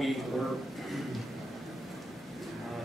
Uh, Are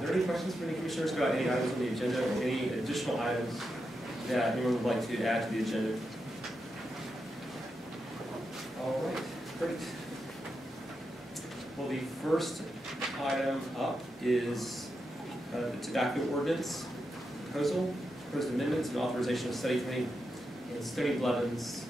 there any questions from any commissioners about any items on the agenda, or any additional items that anyone would like to add to the agenda? All right, great. Well, the first item up is uh, the tobacco ordinance proposal, proposed amendments and authorization of study committee. And Stoney Blevins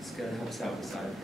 is going to help us out with this item.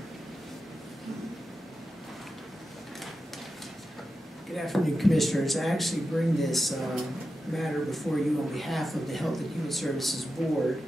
Good afternoon, Commissioners. I actually bring this um, matter before you on behalf of the Health and Human Services Board.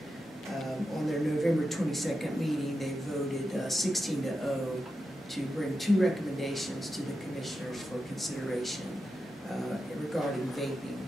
Um, On their November 22nd meeting, they voted uh, 16 to 0 to bring two recommendations to the Commissioners for consideration uh, regarding vaping.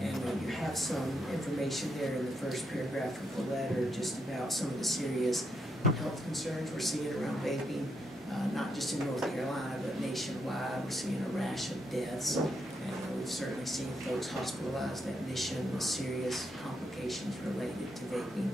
And you have some information there in the first paragraph of the letter just about some of the serious health concerns we're seeing around vaping uh, not just in North Carolina, but nationwide. We're seeing a rash of deaths, and uh, we've certainly seen folks hospitalized at Mission with serious complications related to vaping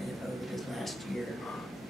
uh, over this last year.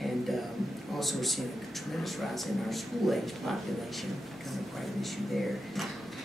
And um, also, we're seeing a tremendous rise in our school-age population, becoming quite an issue there.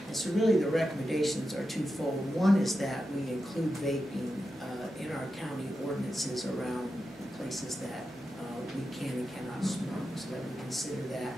And so, really, the recommendations are twofold. One is that we include vaping uh, in our county ordinances around places that uh, we can and cannot smoke, so that we consider that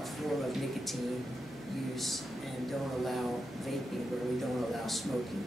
a form of nicotine use and don't allow vaping where we don't allow smoking.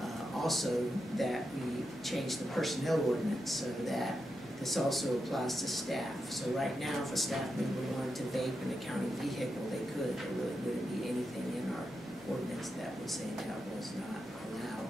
Uh, Also, that we change the personnel ordinance so that this also applies to staff. So right now, if a staff member wanted to vape in a county vehicle, they could. There really wouldn't be anything in our ordinance that would say that was not allowed.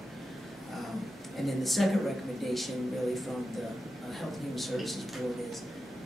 Um, And then the second recommendation, really from the uh, Health and Human Services Board, is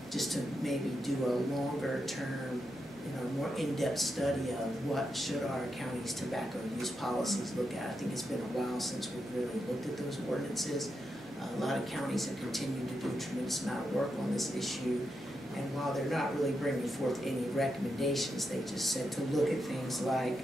just to maybe do a longer term, you know, more in-depth study of what should our county's tobacco use policies look at. I think it's been a while since we've really looked at those ordinances. A lot of counties have continued to do a tremendous amount of work on this issue. And while they're not really bringing forth any recommendations, they just said to look at things like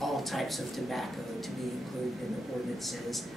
all types of tobacco to be included in the ordinances.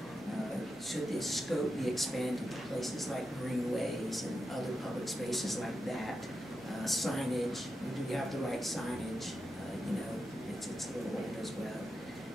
Should the scope be expanded to places like greenways and other public spaces like that? Uh, Signage, do you have the right signage? Uh, You know, it's, it's a little old as well.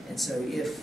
And so if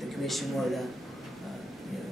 the commission were to, uh, you know,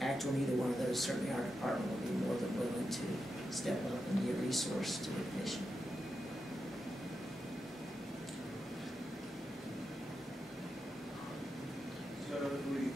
act on either one of those, certainly our department will be more than willing to step up and be a resource to commission. So if we,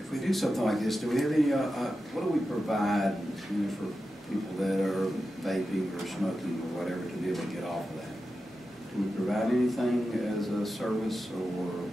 if we do something like this, do we have any, uh, uh, what do we provide, you know, for people that are vaping or smoking or whatever to be able to get off of that? Do we provide anything as a service or,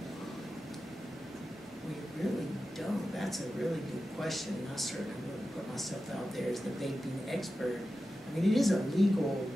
We really don't. That's a really good question, I certainly wouldn't put myself out there as the vaping expert. I mean, it is a legal,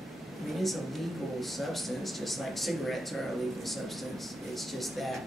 I mean, it's a legal substance, just like cigarettes are a legal substance. It's just that,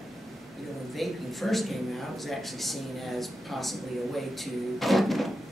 you know, when vaping first came out, it was actually seen as possibly a way to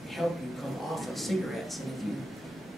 help you come off of cigarettes. And if you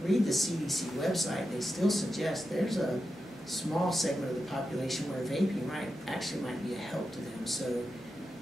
read the CDC website, they still suggest there's a small segment of the population where vaping might, actually might be a help to them. So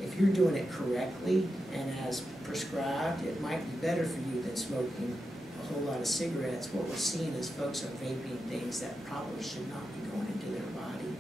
if you're doing it correctly and as prescribed, it might be better for you than smoking a whole lot of cigarettes. What we're seeing is folks are vaping things that probably should not be going into their body.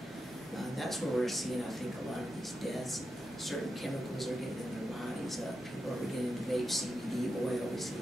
Uh, that's where we're seeing, I think, a lot these deaths. Certain chemicals are getting in their bodies. Uh, people are beginning to vape CBD oil. We see,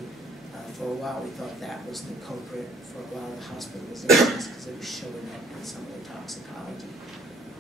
uh, for a while, we thought that was the culprit for a lot of the hospitalizations because it was showing up in some of the toxicology.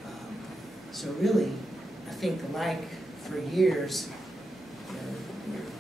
Um, so really, I think like for years, you know, you're-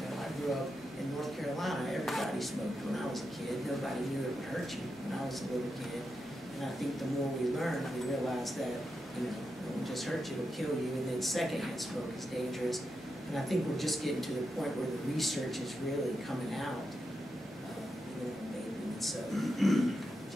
know, I grew up in North Carolina, everybody smoked when I was a kid, nobody knew it would hurt you when I was a little kid. And I think the more we learn, we realize that, you know, just hurt you, it'll kill you, and then secondhand smoke is dangerous. And I think we're just getting to the point where the research is really coming out, uh, you know, vaping, and so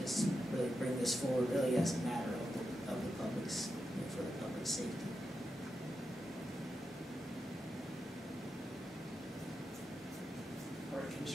just really bring this forward really as a matter of, the- of the public's, you know, for the public's safety.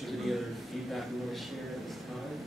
Any other feedback you want to share at this time?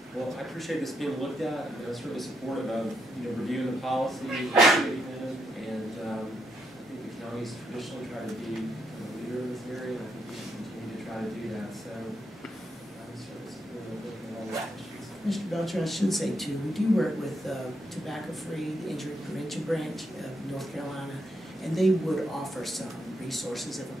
Well, I appreciate this being looked at, and I'm certainly supportive of, you know, reviewing the policy, and um, I think the county's traditionally tried to be a leader in this area, and I think we should continue to try to do that, so I'm certainly supportive of looking at all those issues. Mr. Belcher, I should say too, we do work with uh, Tobacco Free, the Injury Prevention Branch of North Carolina, and they would offer some resources if a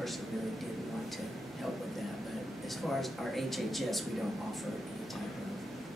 person really did want to help with that. But as far as our HHS, we don't offer any type of services there. Okay,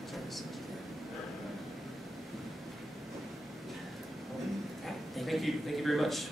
Thank you, thank you very much.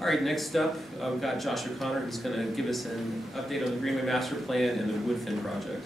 All right, next up, uh, we've got Josh O'Connor, who's gonna give us an update on the Greenway Master Plan and the Woodfin project.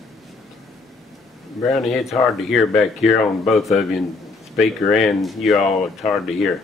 Brownie, it's hard to hear back here on both of you, and speaker and you all, it's hard to hear.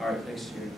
All right, thanks, Jerry.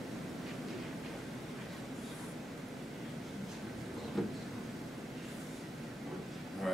All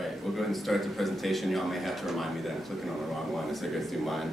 and start the presentation. Y'all may have to remind me that I'm clicking on the wrong one as I go through mine,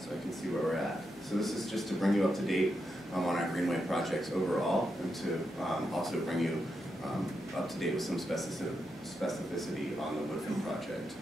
so I can see where we're at. So this is just to bring you up to date um, on our Greenway projects overall, and to um, also bring you um, up to date with some specificity on the Woodfin project.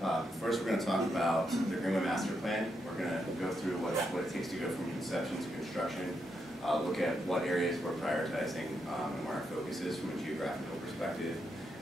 Uh, First, we're gonna talk about the Greenway Master Plan. We're gonna go through what, what it takes to go from conception to construction, uh, look at what areas we're prioritizing, um, and where our focus is from a geographical perspective,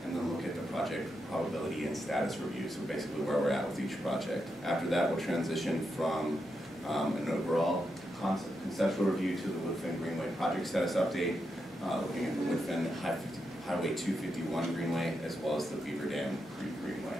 and then look at the project probability and status review, so basically where we're at with each project. After that, we'll transition from, um, an overall concept, conceptual review to the Woodfin Greenway project status update, uh, looking at the Woodfin Hi- Highway two fifty-one Greenway, as well as the Beaver Dam Greenway.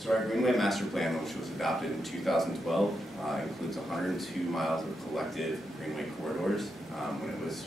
So our Greenway Master Plan, which was adopted in 2012, uh, includes 102 miles of collective greenway corridors. Um, When it was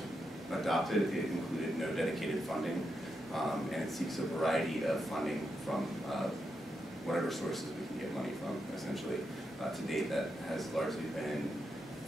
adopted, it included no dedicated funding, um, and it seeks a variety of funding from uh, whatever sources we can get money from, essentially. Uh, To date, that has largely been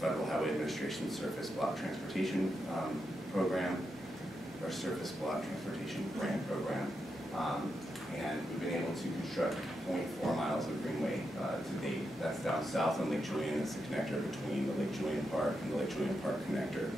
Federal Highway Administration Surface Block Transportation um, Program, or Surface Block Transportation Grant Program. Um, And we've been able to construct 0.4 miles of greenway uh, to date. That's down south on Lake Julian, it's the connector between the Lake Julian Park and the Lake Julian Park connector.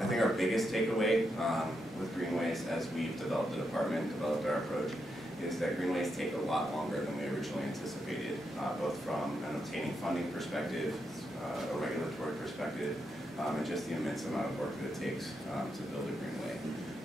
I think our biggest takeaway um, with greenways, as we've developed the department, developed our approach, is that greenways take a lot longer than we originally anticipated, uh, both from an obtaining funding perspective, uh, a regulatory perspective, um, and just the immense amount of work that it takes um, to build a greenway.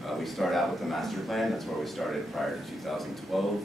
Uh, We start out with the master plan, that's where we started prior to 2012. Um,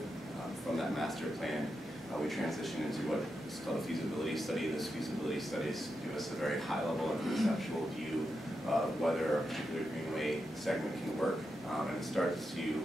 From that master plan, uh, we transition into what is called a feasibility study. This feasibility studies give us a very high-level and conceptual view of whether a particular greenway segment can work, um, and it starts to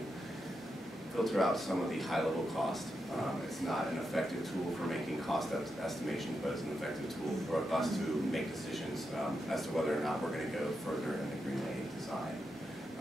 filter out some of the high-level cost. Um, It's not an effective tool for making cost est- estimations, but it's an effective tool for us to make decisions um, as to whether or not we're going to go further in the greenway design.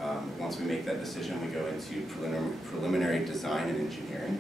Um, Once we make that decision, we go into preliminary- preliminary design and engineering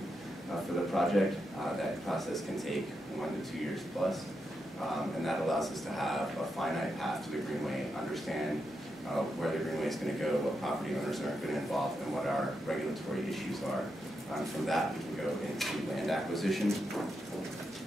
uh, for the project. Uh, That process can take one to two years plus, um, and that allows us to have a finite path to the greenway, understand uh, where the greenway is going to go, what property owners are going to involve, and what our regulatory issues are. Um, From that, we can go into land acquisition.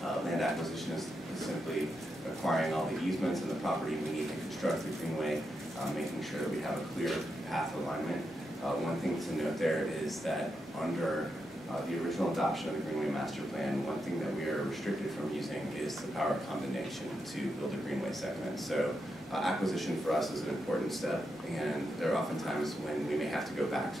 Uh, Land acquisition is simply acquiring all the easements and the property we need to construct the greenway, uh, making sure that we have a clear path alignment. Uh, One thing to note there is that under uh, the original adoption of the Greenway Master Plan, one thing that we are restricted from using is the power combination to build a greenway segment. So uh, acquisition for us is an important step, and there are often times when we may have to go back to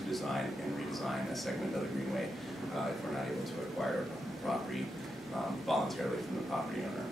design and redesign a segment of the greenway uh, if we're not able to acquire property um, voluntarily from the property owner.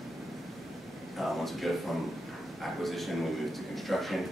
Uh, Once we go from acquisition, we move to construction.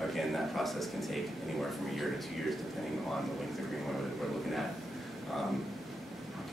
Again, that process can take anywhere from a year to two years, depending on the length of greenway that we're looking at. Um,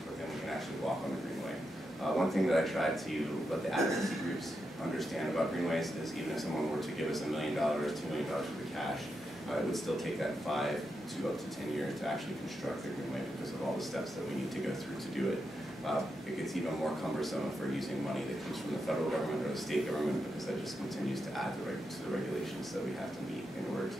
But then we can actually walk on the greenway. Uh, One thing that I tried to let the advocacy groups understand about greenways is even if someone were to give us a million dollars, two million dollars worth of cash, uh, it would still take that five to up to ten years to actually construct the greenway because of all the steps that we need to go through to do it. Uh, It gets even more cumbersome we're using money that comes from the federal government or the state government because that just continues to add the to the regulations that we have to meet in order to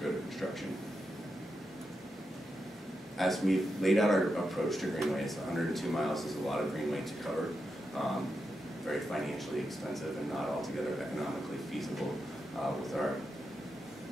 go to construction. As we've laid out our approach to greenways, hundred and two miles is a lot of greenway to cover. Um, Very financially expensive and not altogether economically feasible uh, with our,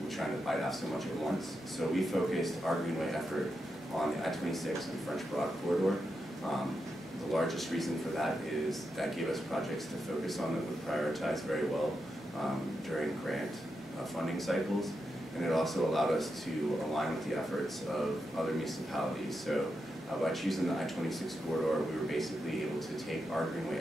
we're trying to bite off so much at once. So we focused our greenway effort on the I-26 and French Broad corridor. Um, The largest reason for that is that gave us projects to focus on that would prioritize very well um, during grant uh, funding cycles. And it also allowed us to align with the efforts of other municipalities. So uh, by choosing the I-26 corridor, we were basically able to take our greenway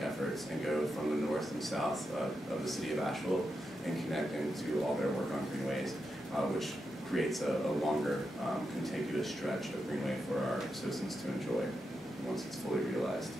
efforts and go from the north and south uh, of the city of Asheville and connect into all their work on greenways, uh, which creates a, a longer um, contiguous stretch of greenway for our citizens to enjoy once it's fully realized.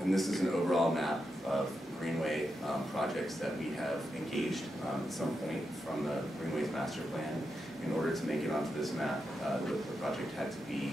And this is an overall map of greenway um, projects that we have engaged um, at some point from the Greenways Master Plan. In order to make it onto this map, uh, the, the project had to be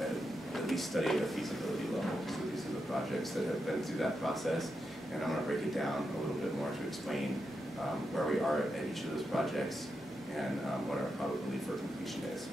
uh, at least studied at a feasibility level. So these are the projects that have been through that process. And I'm gonna break it down a little bit more to explain um, where we are at each of those projects and um, what our probability for completion is.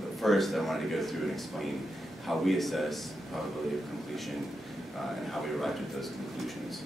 But first, I wanted to go through and explain how we assess probability of completion uh, and how we arrived at those conclusions.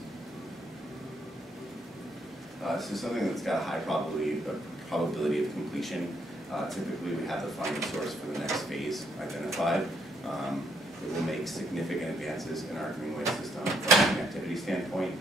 Uh, so something that's got a high probability, uh, probability of completion, uh, typically we have the funding source for the next phase identified. Um, it will make significant advances in our greenway system from an activity standpoint,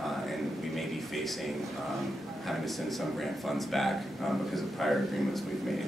uh, and we may be facing um, having to send some grant funds back um, because of prior agreements we've made.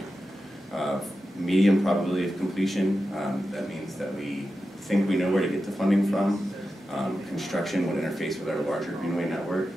Uh, medium probability of completion, um, that means that we think we know where to get the funding from. Um, construction would interface with our larger greenway network,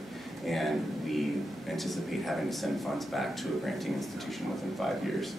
and we anticipate having to send funds back to a granting institution within five years.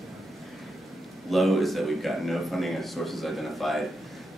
Low is that we've got no funding sources identified,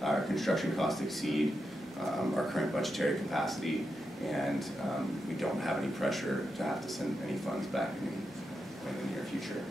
our construction costs exceed um, our current budgetary capacity, and um, we don't have any pressure to have to send any funds back in the, in the near future.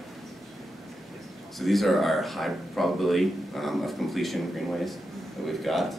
So these are our high probability um, of completion greenways that we've got.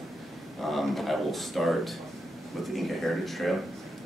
Um, I will start with the Enka Heritage Trail,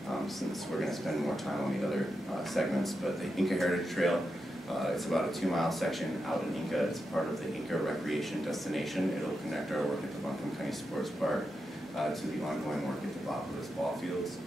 um, since we're gonna spend more time on the other uh, segments, but the Enka Heritage Trail, uh, it's about a two-mile section out in Enka. It's part of the Enka Recreation Destination. It'll connect our work at the Buncombe County Sports Park uh, to the ongoing work at the Bopolis Ball Fields.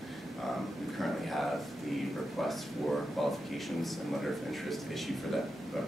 Um, we currently have the request for qualifications and letter of interest issued for that uh,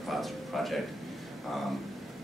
project. Um,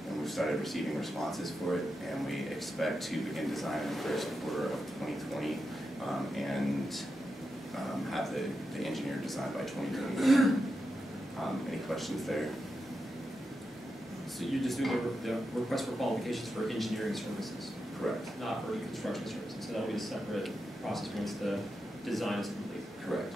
and we've started receiving responses for it, and we expect to begin design in the first quarter of 2020 um, and um, have the, the engineer design by 2020. Um, any questions there? So you're just doing the, re- the request for qualifications for engineering services, Correct. not for construction services, so that'll be a separate process once the design is complete. Correct.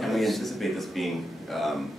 And we anticipate this being um,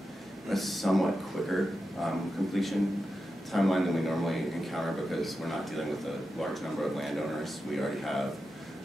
a somewhat quicker um, completion timeline than we normally encounter because we're not dealing with a large number of landowners. We already have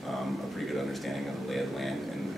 um, a pretty good understanding of the lay of the land and, and, and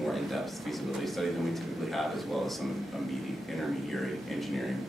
more in-depth feasibility study than we typically have, as well as some intermediary engineering.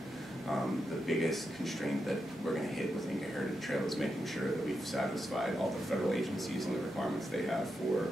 Um, the biggest constraint that we're gonna hit with Enka Heritage Trail is making sure that we've satisfied all the federal agencies and the requirements they have for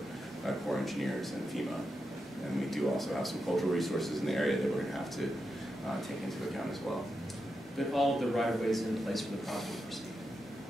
uh, Corps engineers and FEMA. And we do also have some cultural resources in the area that we're gonna have to uh, take into account as well. But all of the right-of-ways in place for the project.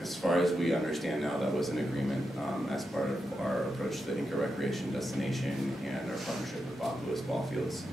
As far as we understand now, that was an agreement um, as part of our approach to the Enka Recreation Destination and our partnership with Bob Lewis Ball Fields.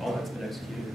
All that's been executed.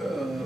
Uh,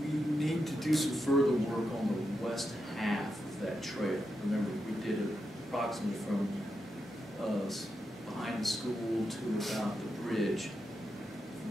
We need to do some further work on the west half of that trail. Remember, we did it approximately from us behind the school to about the bridge.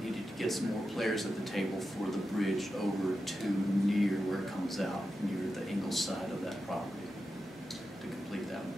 Needed to get some more players at the table for the bridge over to near where it comes out, near the Ingalls side of that property, to complete that one.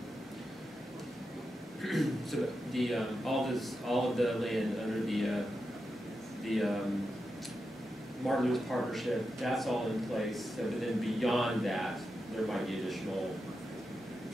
So the, um, all this, all of the land under the, uh, the, um, Martin Lewis partnership, that's all in place, but then beyond that, there might be additional.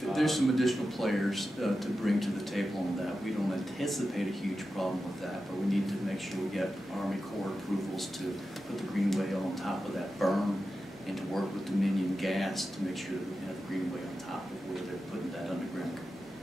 There's some additional players uh, to bring to the table on that. We don't anticipate a huge problem with that, but we need to make sure we get Army Corps approvals to put the greenway on top of that berm and to work with Dominion Gas to make sure that we have greenway on top of where they're putting that underground.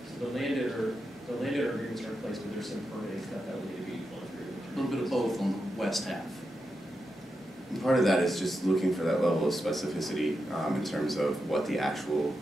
So the landowner, the landowner agreements are in place, but there's some permitting stuff that will need to be gone through. A little bit of both on the west half. And part of that is just looking for that level of specificity um, in terms of what the actual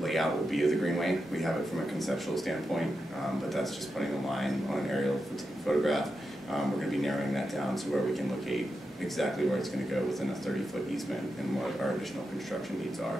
layout will be of the greenway. We have it from a conceptual standpoint, um, but that's just putting a line on an aerial phot- photograph. Um, We're gonna be narrowing that down to where we can locate exactly where it's gonna go within a thirty-foot easement and what our additional construction needs are.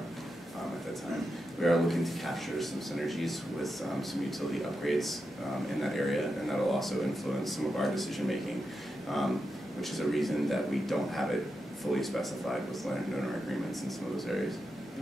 um, at that time. We are looking to capture some synergies with um, some utility upgrades um, in that area, and that'll also influence some of our decision-making, um, which is a reason that we don't have it fully specified with landowner agreements in some of those areas.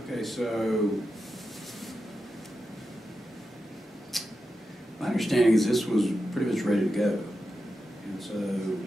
Okay, so my understanding is this was pretty much ready to go. And so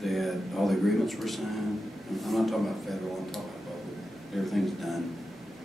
that all the agreements were signed. I'm not talking about federal, I'm talking about everything's done.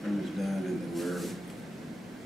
Everything's done and that we're,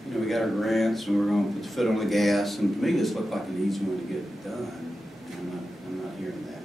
you know, we got our grants and we're gonna put the foot on the gas. And to me, this looked like an easy one to get done. I'm not, I'm not hearing that.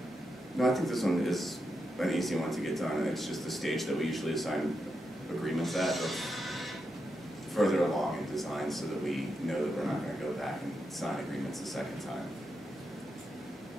No, I think this one is an easy one to get done, and it's just the stage that we usually assign agreements at, further along in design, so that we know that we're not gonna go back and sign agreements a second time.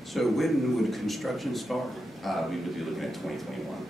So when would construction start? Uh, we would be looking at twenty twenty-one.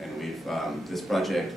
And we've, um, this project,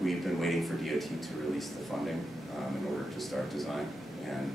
we've been waiting for DOT to release the funding, um, in order to start design, and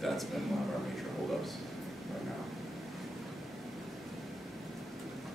that's been one of our major holdups right now.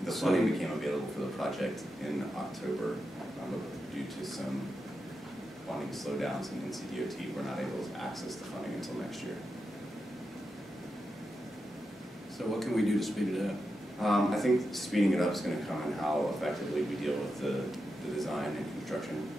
The So- funding became available for the project in October, um, due to some funding slowdowns in NCDOT, we're not able to access the funding until next year. So what can we do to speed it up? Um, I think speeding it up is gonna come in how effectively we deal with the, the design and construction,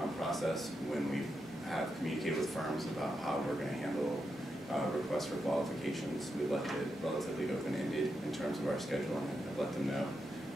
um, process. When we have communicated with firms about how we're gonna handle, uh, requests for qualifications, we left it relatively open-ended in terms of our schedule and have let them know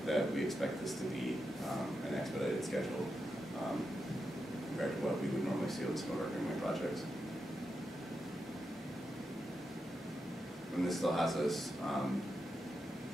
that we expect this to be, um, an expedited schedule, um, compared to what we would normally see with some of our Greenway projects. And this still has us, um,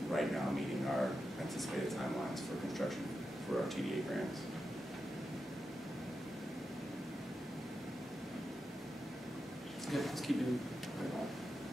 right now meeting our anticipated timelines for construction for our TDA grants. Yeah, let's keep doing.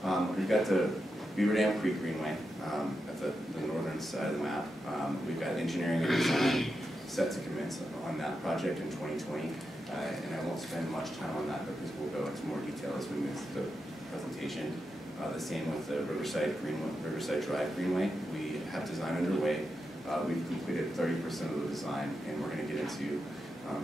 Um, we've got the Beaver Dam Creek Greenway, um, at the, the northern side of the map. Um, we've got engineering and design set to commence on that project in twenty twenty. Uh, and I won't spend much time on that because we'll go into more detail as we move through the presentation. Uh, the same with the Riverside Greenway, Riverside Drive Greenway. We have design underway. Uh, we've completed thirty percent of the design and we're gonna get into, um,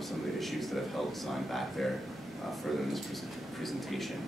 some of the issues that have held design back there, uh, further in this pres- presentation.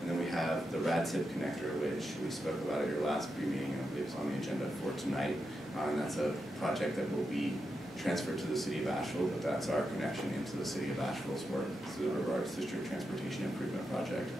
And then we have the RADTIP connector, which we spoke about at your last pre-meeting, and I believe it's on the agenda for tonight. Uh, and that's a project that will be transferred to the city of Asheville, but that's our connection into the city of Asheville's work through the River Arts District Transportation Improvement Project.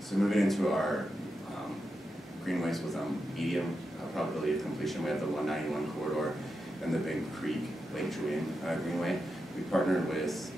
So moving into our um, greenways with um, medium uh, probability of completion, we have the one ninety-one corridor and the Big Creek Lake Julian uh, Greenway. We partnered with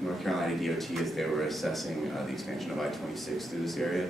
North Carolina DOT as they were assessing uh, the expansion of I-26 through this area.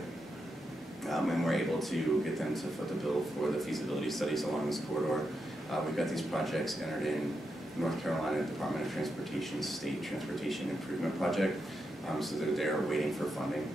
Um, And we're able to get them to foot the bill for the feasibility studies along this corridor. Uh, We've got these projects entered in North Carolina Department of Transportation State Transportation Improvement Project. Um, So they're waiting for funding.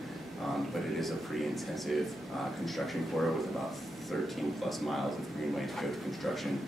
Um, But it is a pretty intensive uh, construction corridor with about 13 plus miles of greenway to go to construction.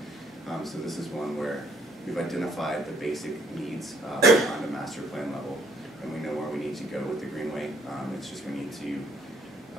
Um, So this is one where we've identified the basic needs uh, on the master plan level, and we know where we need to go with the greenway. Um, It's just we need to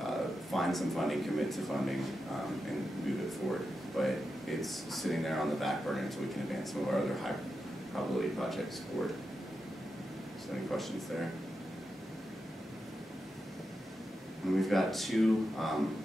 uh, find some funding, commit to funding, um, and move it forward. But it's sitting there on the back burner until we can advance some of our other high probability projects forward. So any questions there? And we've got two um,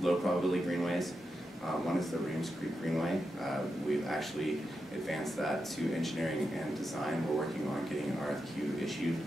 low probability greenways. Uh, One is the Reems Creek Greenway. Uh, We've actually advanced that to engineering and design. We're working on getting an RFQ issued.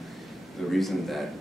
The reason that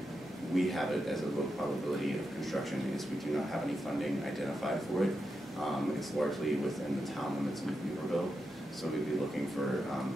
we have it as a low probability of construction is we do not have any funding identified for it. Um, It's largely within the town limits of Weaverville. So we'd be looking for um,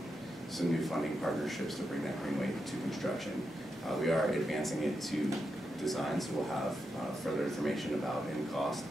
some new funding partnerships to bring that greenway to construction. Uh, We are advancing it to design, so we'll have uh, further information about end cost.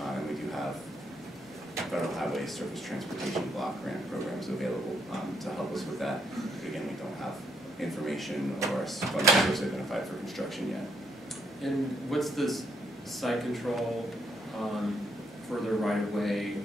Uh, And we do have federal highway surface transportation block grant programs available um, to help us with that. But again, we don't have information or funding source identified for construction yet. And what's this site control, um, further right of way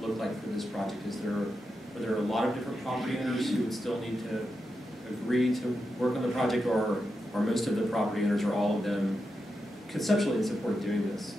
look like for this project? Is there, are there a lot of different property owners who would still need to agree to work on the project? Or are most of the property owners, or all of them conceptually in support of doing this?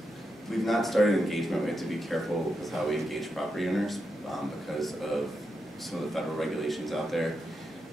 We've not started engagement, we have to be careful with how we engage property owners, um, because of some of the federal regulations out there.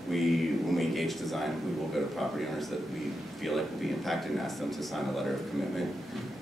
We, when we engage design, we will go to property owners that we feel like will be impacted and ask them to sign a letter of commitment.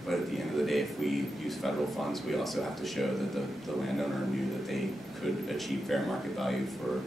But at the end of the day, if we use federal funds, we also have to show that the, the landowner knew that they could achieve fair market value for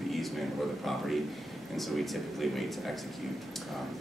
the easement or the property. And so we typically wait to execute, um.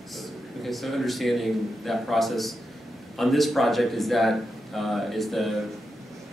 Okay, so understanding that process, on this project, is that, uh, is the,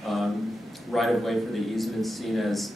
um, right-of-way for the easement seen as,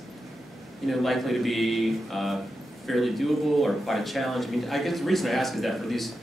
you know, likely to be, uh, fairly doable or quite a challenge? I mean, I guess the reason I ask is that for these,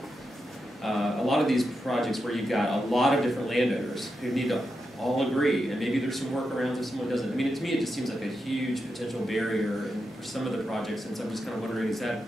uh, a lot of these projects where you've got a lot of different landowners who need to all agree, and maybe there's some workarounds if someone doesn't, I mean, to me, it just seems like a huge potential barrier and for some of the projects, and so I'm just kind of wondering, is that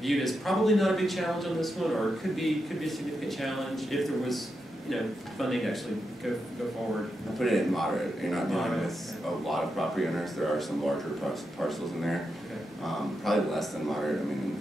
viewed as probably not a big challenge on this one, or could be, could be a significant challenge if there was, you know, funding to actually go, go forward? I put it in moderate, you're not dealing with okay. a lot of property owners, there are some larger parcels in there. Okay. Um, probably less than moderate, I mean,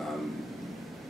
um,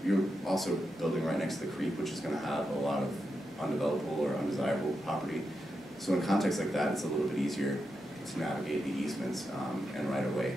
you're also building right next to the creek, which is gonna have a lot of undevelopable or undesirable property. So in contexts like that, it's a little bit easier to navigate the easements, um, and right away.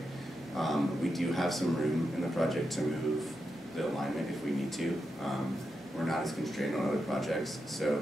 Um, we do have some room in the project to move the alignment if we need to. Um, we're not as constrained on other projects, so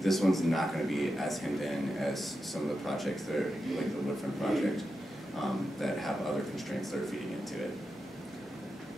this one's not gonna be as hemmed in as some of the projects that are, like the Woodfin project, um, that have other constraints that are feeding into it.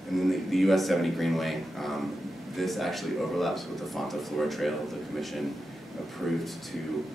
And then the, the US seventy Greenway, um, this actually overlaps with the Fonta Flora Trail, the commission approved to,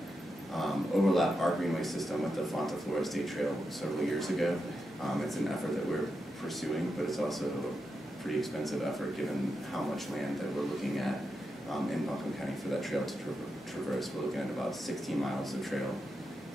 um, overlap our greenway system with the Fonta Flora State Trail several years ago. Um, it's an effort that we're pursuing, but it's also a pretty expensive effort, given how much land that we're looking at, um, in Buncombe County for that trail to traver- traverse. We're looking at about sixteen miles of trail,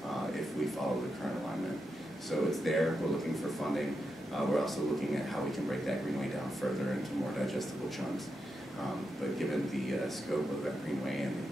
uh, if we follow the current alignment. So it's there, we're looking for funding. Uh, we're also looking at how we can break that greenway down further into more digestible chunks. Um, but given the, uh, scope of that greenway and,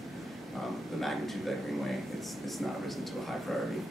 um, the magnitude of that greenway, it's, it's not risen to a high priority.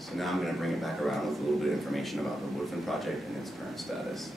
So now I'm gonna bring it back around with a little bit of information about the Woodfin project and its current status.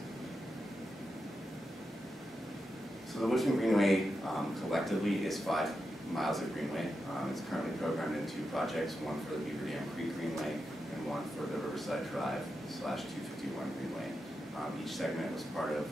So the Woodfin Greenway um, collectively is five miles of greenway. Um, It's currently programmed in two projects, one for the Beaver Dam Creek Greenway and one for the Riverside Drive slash two fifty-one Greenway. Um, Each segment was part of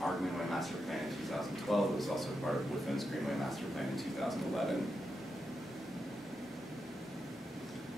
our Greenway Master Plan in two thousand twelve. It was also part of Woodfin's Greenway Master Plan in two thousand eleven.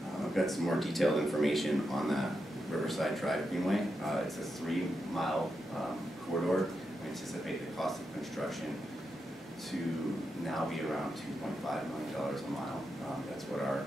Um, I've got some more detailed information on that Riverside Drive Greenway. Uh, it's a three-mile, um, corridor. We anticipate the cost of construction to now be around two point five million dollars a mile. Um, that's what our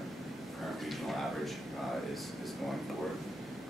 current regional average, uh, is, is going for.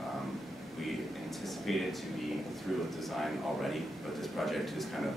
Um, we anticipate it to be through with design already, but this project is kind of,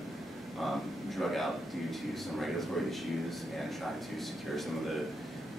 um, drug out due to some regulatory issues and trying to secure some of the,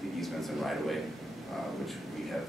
the easements and right-of-way, uh, which we have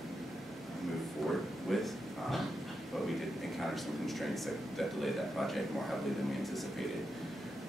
moved forward with. Um, but we did encounter some constraints that, that delayed that project more heavily than we anticipated.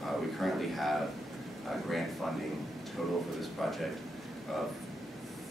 Uh, we currently have, uh, grant funding total for this project of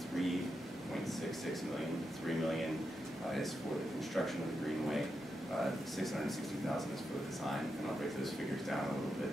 three point six six million. Three million, uh, is for the construction of the greenway, uh, six hundred and sixty thousand is for the design, and I'll break those figures down a little bit,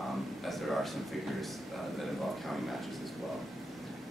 um, as there are some figures, uh, that involve county matches as well.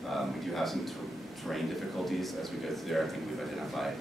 Um, we do have some ter- terrain difficulties as we go through there, I think we've identified,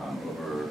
um, over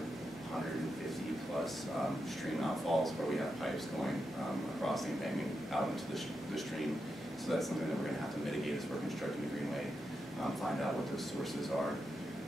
hundred and fifty plus, um, stream outfalls where we have pipes going, um, across the embankment out into the, the stream. So that's something that we're gonna have to mitigate as we're constructing the greenway, um, find out what those sources are.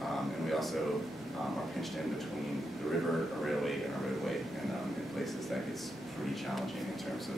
Um, and we also, um, are pinched in between the river, a railway, and a roadway, and, um, in places that gets pretty challenging in terms of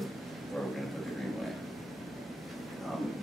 where we're gonna put the greenway.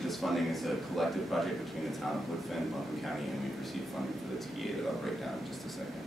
This funding is a collective project between the town of Woodfin, Buncombe County, and we've received funding for the TA that I'll break down in just a second.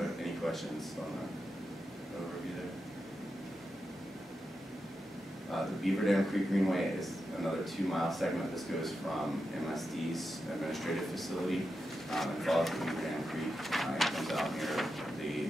So any questions on the overview there? Uh, the Beaver Dam Creek Greenway is another two-mile segment. This goes from MSD's administrative facility um, and follows the Beaver Dam Creek. Uh, It comes out near the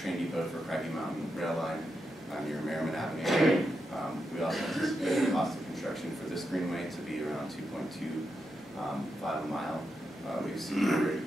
train depot for Craggy Mountain Rail Line uh, near Merrimon Avenue. Um, We also anticipate the cost of construction for this greenway to be around 2.25 um, a mile. Uh, We've secured,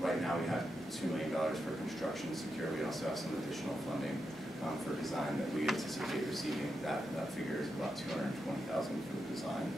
right now, we have two million dollars for construction secure. We also have some additional funding um, for design that we anticipate receiving. That, that figure is about two hundred and twenty thousand for the design.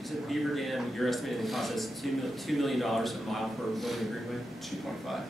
You said Beaver Dam, you're estimating the cost is two mil, two million dollars a mile for building a greenway? Two point five.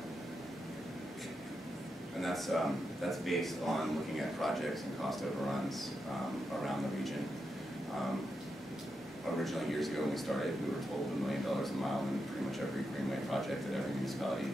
And that's, um, that's based on looking at projects and cost overruns, um, around the region. Um, Originally, years ago when we started, we were told a million dollars a mile, and pretty much every greenway project that every municipality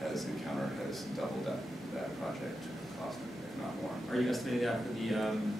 has encountered has doubled that, that project cost, if not more. Are you estimating that for the, um,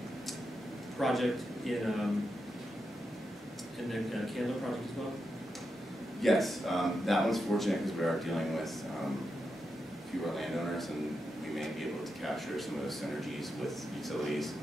project in, um, in the uh, Candler project as well? Yes, um, that one's fortunate because we are dealing with, um, fewer landowners and we may be able to capture some of those synergies with utilities,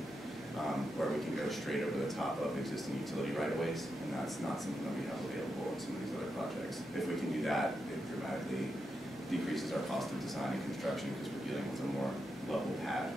um, where we can go straight over the top of existing utility right-of-ways, and that's not something that we have available in some of these other projects. If we can do that, it dramatically decreases our cost of design and construction because we're dealing with a more level pad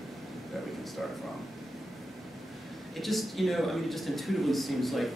that we can start from. It just, you know, I mean, it just intuitively seems like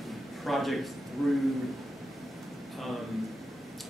project through, um,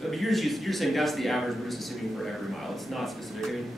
but you're you're saying that's the average, we're just assuming for every mile, it's not specific, I mean,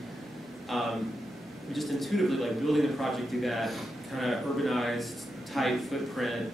um, just intuitively, like, building the project through that kind of urbanized, tight footprint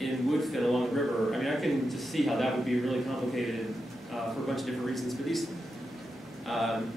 in Woodfin along the river, I mean, I can just see how that would be really complicated, uh, for a bunch of different reasons, but these, um,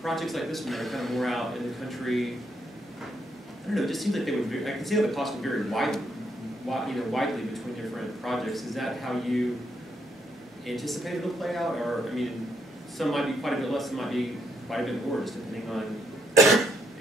projects like this one are kind of more out in the country, I don't know, it just seems like they would, vary- I can see how the cost would vary wide, wi- you know, widely between different projects. Is that how you anticipate it'll play out? Or, I mean, some might be quite a bit less, some might be quite a bit more, just depending on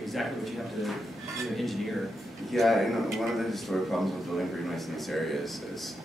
exactly what you have to, engineer. Yeah, and one of the historic problems with building greenways in this area is, is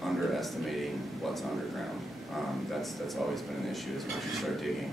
underestimating what's underground. Um, that's, that's always been an issue, is once you start digging,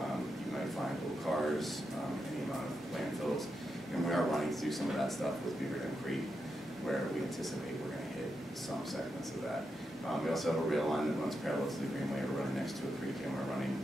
um, you might find little cars, um, any amount of landfills. And we are running through some of that stuff with Beaver Dam Creek, where we anticipate we're gonna hit some segments of that. Um, we also have a rail line that runs parallel to the greenway, we're running next to a creek, and we're running,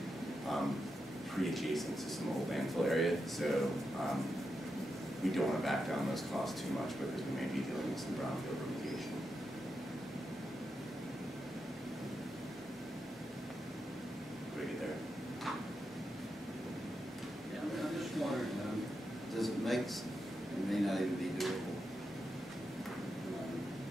um, pre-adjacent to some old landfill area, so, um, we don't wanna back down those costs too much because we may be dealing with some brownfield remediation. Do I get there? Yeah, I I'm just wondering, um, does it make, it may not even be doable. Um,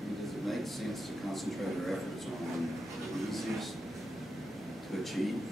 I mean, does it make sense to concentrate our efforts on the easiest to achieve?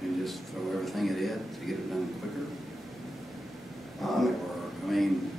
And just throw everything at it to get it done quicker? Um, Or, I mean,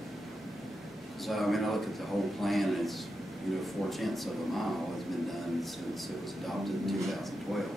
so, I mean, I look at the whole plan, and it's, you know, four tenths of a mile has been done since it was adopted in two thousand twelve.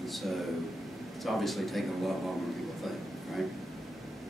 And so, it's obviously taken a lot longer than people think, right?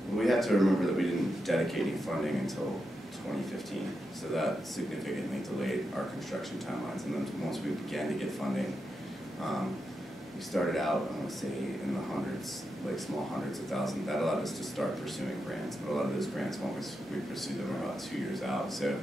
Well, we have to remember that we didn't dedicate any funding until twenty fifteen, so that significantly delayed our construction timelines. And then once we began to get funding, um, we started out, I wanna say, in the hundreds, like small hundreds of thousands. That allowed us to start pursuing grants, but a lot of those grants, once we pursued them, are about two years out. So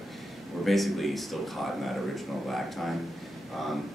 we're basically still caught in that original lag time. Um,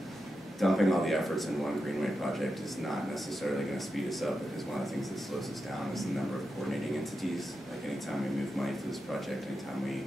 dumping all the efforts in one greenway project is not necessarily gonna speed us up, because one of the things that slows us down is the number of coordinating entities. Like anytime we move money for this project, anytime we,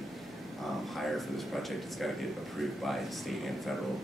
um, hire for this project, it's gotta get approved by state and federal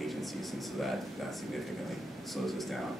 agencies, and so that, that significantly slows us down.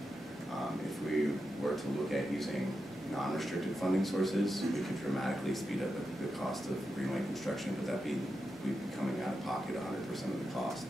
Um, if we were to look at using non-restricted funding sources, we could dramatically speed up the, the cost of greenway construction, but that'd be, we'd be coming out of pocket hundred percent of the cost.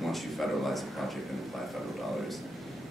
Once you federalize a project and apply federal dollars,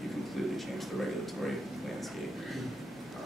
you completely change the regulatory landscape.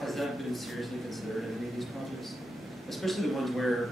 Has that been seriously considered in any of these projects? Especially the ones where,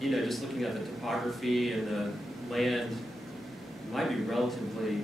you know, just looking at the topography and the land, might be relatively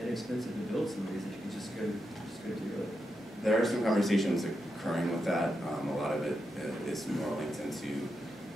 inexpensive to build some of these if you could just go, just go do it. There are some conversations occurring with that. Um, a lot of it uh, more linked into,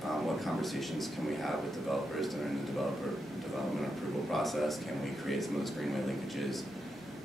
um, what conversations can we have with developers during the developer, development approval process? Can we create some of those greenway linkages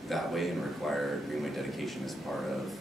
that way and require greenway dedication as part of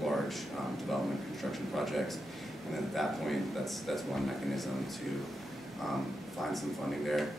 large, um, development construction projects? And then at that point, that's, that's one mechanism to, um, find some funding there.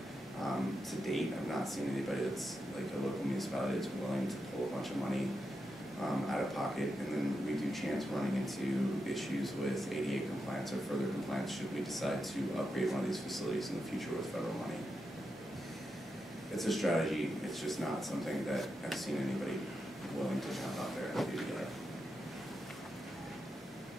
Um, to date, I've not seen anybody that's, like a local municipality that's willing to pull a bunch of money um, out of pocket, and then we do chance running into issues with ADA compliance or further compliance should we decide to upgrade one of these facilities in the future with federal money. It's a strategy, it's just not something that I've seen anybody willing to jump out there and do yet.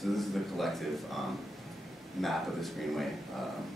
So this is the collective um, map of this greenway um,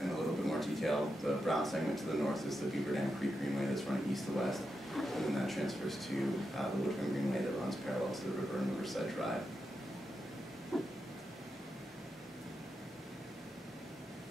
in a little bit more detail. The brown segment to the north is the Beaver Dam Creek Greenway that's running east to west. And then that transfers to uh, the Woodland Greenway that runs parallel to the river and Riverside Drive.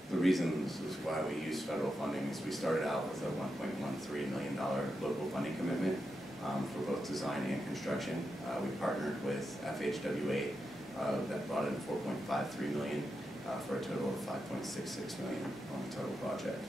The reason this is why we use federal funding is we started out with a one point one three million dollar local funding commitment um, for both design and construction. Uh, we partnered with FHWA, uh, that brought in four point five three million, uh, for a total of five point six six million on the total project.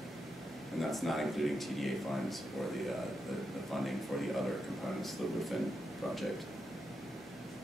And that's not including TDA funds or the, uh, the, the funding for the other components, the Woodfin project.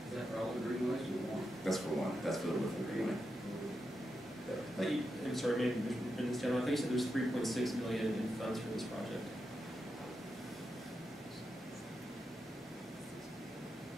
Is that for all the greenways or one? That's for one, that's for the Woodfin Greenway. I'm sorry, maybe Mr. Brendan's general, I think you said there's three point six million in funds for this project.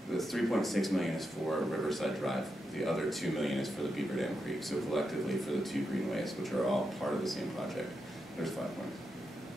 The three point six million is for Riverside Drive, the other two million is for the Beaver Dam Creek, so collectively for the two greenways, which are all part of the same project, there's five points.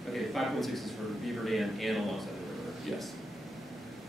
Okay, five point six is for Beaver Dam and alongside the river. Yes.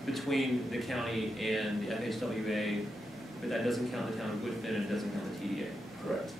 Between the county and the FHWA, but that doesn't count the town of Woodfin and it doesn't count the TDA. Correct.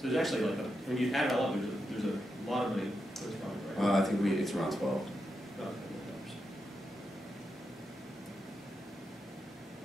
So there's actually like, a when you add it all up, there's a, there's a lot of money project, Uh. I think we, it's around twelve. About $5 million.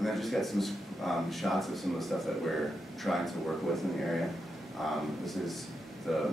And I just got some, um, shots of some of the stuff that we're trying to work with in the area. Um, this is the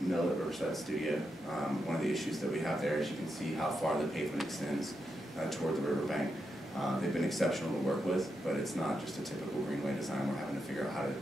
mill at Riverside Studio. Um, one of the issues that we have there is you can see how far the pavement extends, uh, toward the riverbank. Uh, they've been exceptional to work with, but it's not just a typical greenway design. We're having to figure out how to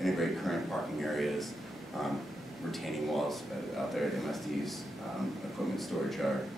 integrate current parking areas, um, retaining walls uh, out there at MSD's, um, equipment storage yard,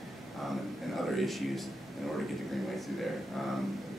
um, and other issues in order to get the greenway through there.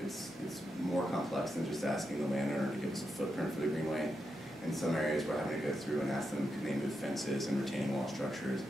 It's, more complex than just asking the landowner to give us a footprint for the greenway. In some areas, we're having to go through and ask them, can they move fences and retaining wall structures,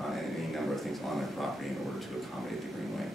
uh, and any number of things on their property in order to accommodate the greenway.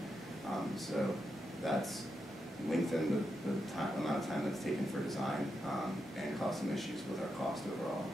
Um, so that's lengthened the, the time, amount of time that's taken for design, um, and caused some issues with our cost overall.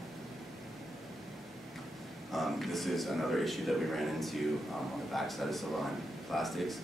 Um, this is another issue that we ran into, um, on the backside of Line Plastics.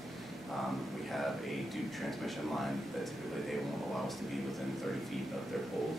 Um, we have a Duke transmission line that typically they won't allow us to be within thirty feet of their poles.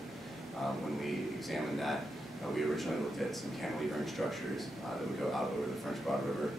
Uh, when we examined that, uh, we originally looked at some cantilevering structures, uh, that would go out over the French Broad River,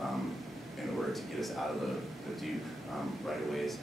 um, in order to get us out of the, the Duke, um, right of ways.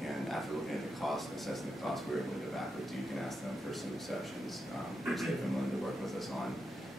And after looking at the cost, and assessing the cost, we were able to go back with Duke and ask them for some exceptions, um, which they've been willing to work with us on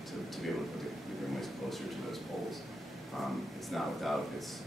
to, to be able to put the, the greenways closer to those poles. Um, it's not without, it's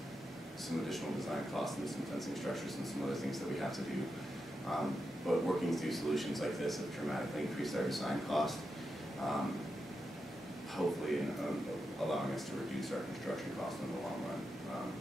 some additional design costs and some fencing structures and some other things that we have to do. Um, but working through solutions like this have dramatically increased our design cost. Um, hopefully, in, um, allowing us to reduce our construction cost in the long run. Um,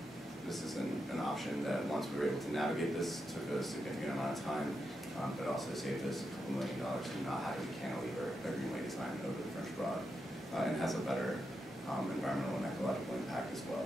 this is an, an option that once we were able to navigate this, took a significant amount of time, um, but also saved us a couple million dollars from not having to cantilever a greenway design over the French Broad, uh, and has a better, um, environmental and ecological impact as well.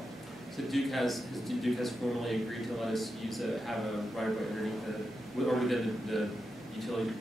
So Duke has, has Duke has formally agreed to let us use a, have a right of way underneath the, or within the, the utility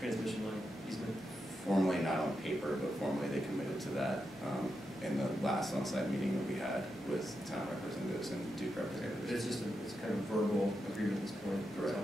transmission line easement? Formally, not on paper, but formally they committed to that, um, in the last on-site meeting that we had with town representatives and Duke representatives. it's just a, it's kind of a verbal agreement at this point. Correct.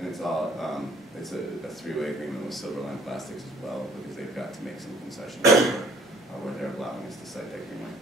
And it's all, um, it's a, a three-way agreement with Silverline Plastics as well, because they've got to make some concessions where, uh, where they're allowing us to site that greenway.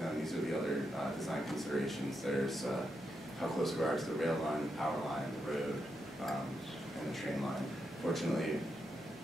Now, these are the other, uh, design considerations, there's, uh, how close we are to the rail line, the power line, the road, um, and the train line. Fortunately,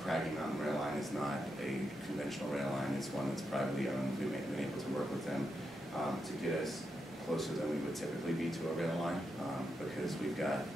Craggy Mountain Rail Line is not a conventional rail line, it's one that's privately owned, we've been able to work with them, um, to get us closer than we would typically be to a rail line, um, because we've got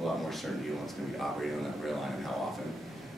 a lot more certainty on what's gonna be operating on that rail line and how often.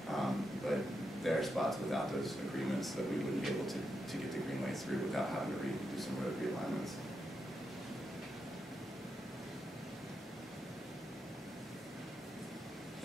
Um, but there are spots without those agreements that we wouldn't be able to, to get the greenway through without having to re, do some.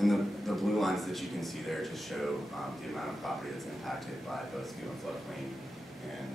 And the, the blue lines that you can see there just show, um, the amount of property that's impacted by both FEMA floodplain and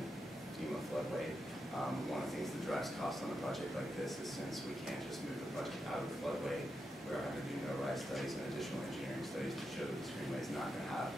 FEMA floodway. Um, one of the things that drives costs on a project like this is since we can't just move the project out of the floodway, we're having to do no-rise studies and additional engineering studies to show that the greenway is not gonna have,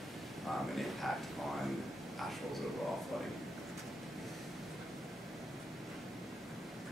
um, an impact on Asheville's overall flooding.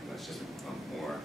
And that's just a more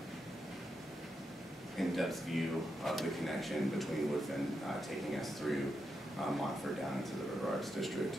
in-depth view of the connection between Woodfin, uh, taking us through uh, Montford down into the River Arts District.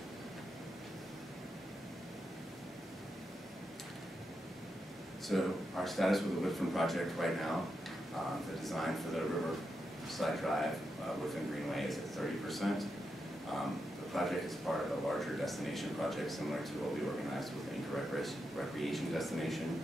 So our status with the Woodfin project right now, um, the design for the Riverside Drive, uh, Greenway is at thirty percent. Um, the project is part of a larger destination project similar to what we organized with Enka Recreation, Recreation Destination.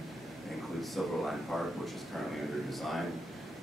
Includes Silver Line Park, which is currently under design,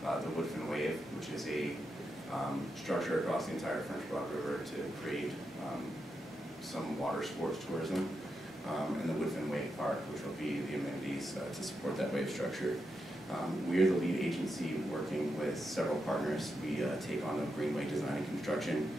uh, the Woodfin Wave, which is a, um, structure across the entire French Broad River to create, um, some water sports tourism um, and the Woodfin Wave Park, which will be the amenities uh, to support that wave structure. Um, We are the lead agency working with several partners. We uh, take on the Greenway design and construction,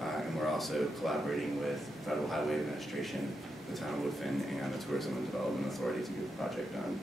uh, and we're also collaborating with Federal Highway Administration, the town of Woodfin, and the Tourism and Development Authority to get the project done.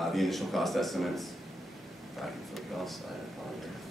Uh, The initial cost estimates, if I can I apologize,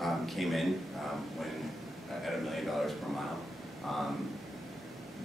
um, came in um, when, at a million dollars per mile. Um,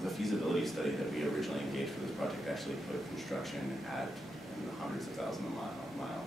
The feasibility study that we originally engaged for this project actually put construction at hundreds of thousands of mile, mile.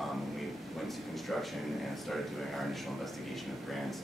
Um, When we went to construction and started doing our initial investigation of grants,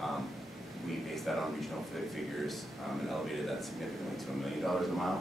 um, we based that on regional fi- figures um, and elevated that significantly to a million dollars a mile.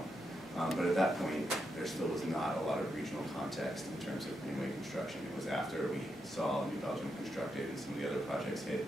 Um, But at that point, there still was not a lot of regional context in terms of Greenway construction. It was after we saw New Belgium constructed and some of the other projects hit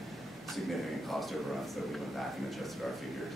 significant cost overruns that we went back and adjusted our figures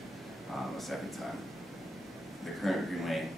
um, a second time. The current Greenway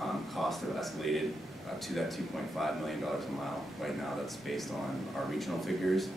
um, cost have escalated uh, to that two point five million dollars a mile. Right now, that's based on our regional figures,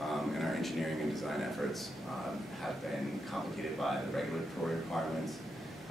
um, and our engineering and design efforts um, have been complicated by the regulatory requirements.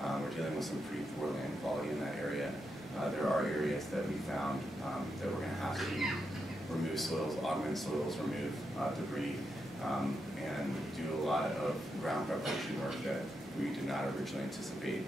Um, We're dealing with some pretty poor land quality in that area. Uh, There are areas that we found um, that we're gonna have to remove soils, augment soils, remove uh, debris, um, and do a lot of ground preparation work that we did not originally anticipate.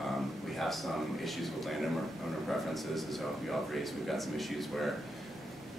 Um, We have some issues with landowner owner preferences, as well. we all raised, we've got some issues where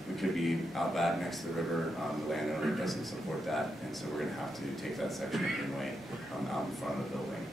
we could be out back next to the river, um, the landowner doesn't support that, and so we're gonna have to take that section of Greenway, um, out in front of the building,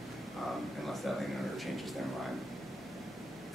um, unless that landowner changes their mind.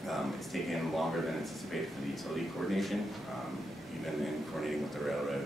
Um, it's taken longer than anticipated for the utility coordination, um, even in coordinating with the railroad,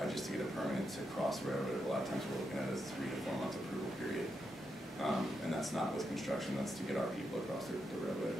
uh, just to get a permit to cross the railroad, a lot of times we're looking at a three to four month approval period. Um, and that's not with construction, that's to get our people across the, the railroad.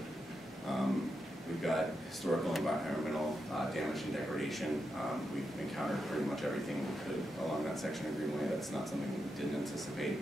Um, we've got historical environmental, uh, damage and degradation, um, we've encountered pretty much everything we could along that section of Greenway, that's not something we didn't anticipate.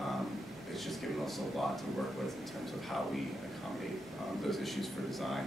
Um, it's just given us a lot to work with in terms of how we accommodate, um, those issues for design.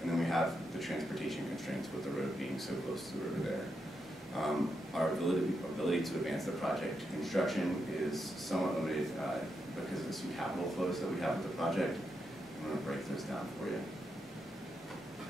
And then we have the transportation constraints with the road being so close to the river there. Um, Our ability, ability to advance the project construction is somewhat limited uh, because of some capital flows that we have with the project. I'm gonna break those down for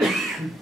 you.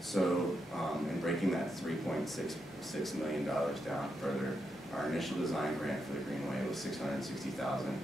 So, um, in breaking that three point six, six million dollars down further, our initial design grant for the Greenway was six hundred and sixty thousand,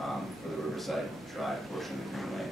um, for the Riverside Drive portion of the Greenway.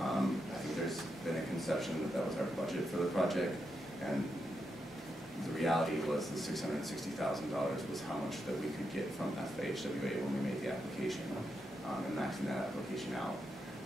Um, I think there's been a conception that that was our budget for the project, and the reality was the six hundred and sixty thousand dollars was how much that we could get from FHWA when we made the application, um, and maxing that application out.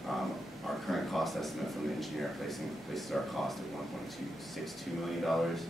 Um, our current cost estimate from the engineer placing, places our cost at one point two six two million dollars.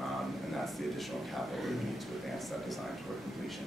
Um, and that's the additional capital we need to advance that design toward completion.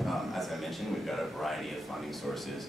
Um, as I mentioned, we've got a variety of funding sources,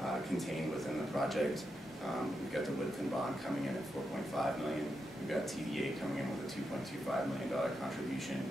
uh, contained within the project. Um, we've got the Woodfin bond coming in at four point five million. We've got TDA coming in with a two point two five million dollar contribution.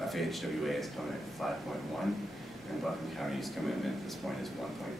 FHWA is coming in at five point one, and Buncombe County's commitment at this point is one point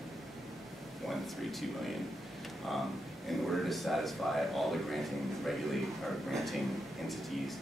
one three two million. Um, in order to satisfy all the granting regulate, or granting entities,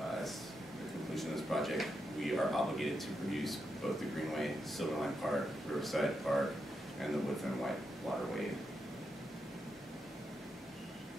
uh, as the conclusion of this project, we are obligated to produce both the Greenway, Silverline Park, Riverside Park, and the Woodfin White Waterway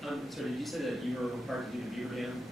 Um, so did you say that you were required to do the Beaver Dam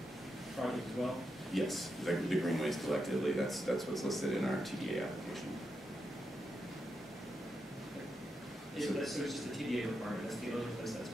project as well? Yes, the, the greenways collectively, that's, that's what's listed in our TDA application. It, So- that's, so it's just a TDA requirement, that's the only place that's requirement.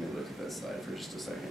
Let me look at that slide for just a second.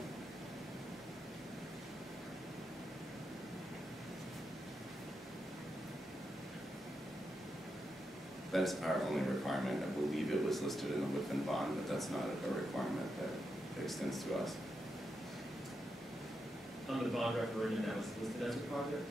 That's our only requirement. I believe it was listed in the Woodfin bond, but that's not a requirement that extends to us. On the bond referendum, that was listed as a project?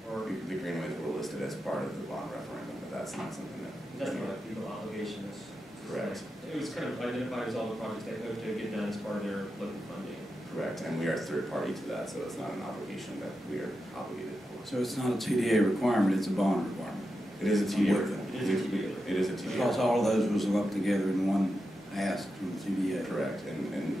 Or The the greenways were listed as part of the bond referendum, but that's not something that. that's not a legal obligation, it's. Correct. It was kind of identified as all the projects they hope to get done as part of their local funding. Correct, and we are third party to that, so it's not an obligation that we are obligated for. So it's not a TDA requirement, it's a bond requirement. It is a TDA. It is a TDA. It is a TDA. Because all of those was lumped together in one ask from the TDA. Correct, and in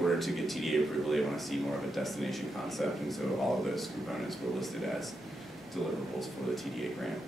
order to get TDA approval, they want to see more of a destination concept, and so all of those components were listed as deliverables for the TDA grant.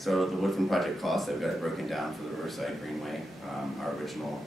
So the Woodfin project cost, I've got it broken down for the Riverside Greenway. Um, our original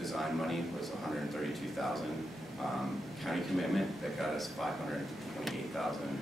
design money was hundred and thirty-two thousand. Um, county commitment, that got us five hundred and twenty-eight thousand.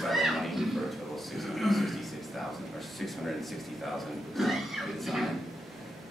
Federal money for a total of six hundred and sixty-six thousand, or six hundred and sixty thousand for design.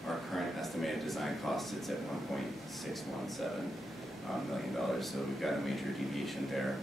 Our current estimated design cost sits at one point six one seven um, million dollars, so we've got a major deviation there.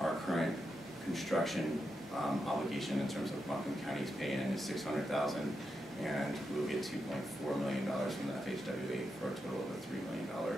Our current construction um, obligation in terms of Buncombe County's paying in is six hundred thousand, and we'll get two point four million dollars from the FHWA for a total of a three million dollar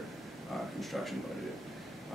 uh, construction budget,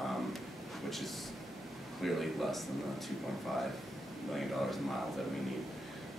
um, which is clearly less than the two point five million dollars a mile that we need.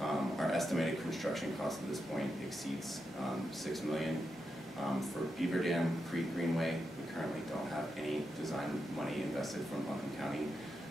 Um, Our estimated construction cost at this point exceeds um, six million. Um, For Beaver Dam Creek Greenway, we currently don't have any design money invested from Buncombe County.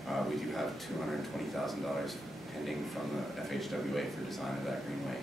Uh, We do have two hundred and twenty thousand dollars pending from the FHWA for design of that greenway.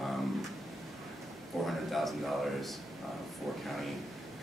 Um, Four hundred thousand dollars uh, for county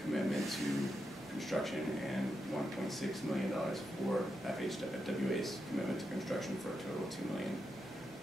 commitment to construction and one point six million dollars for FHWA's commitment to construction for a total of $2 million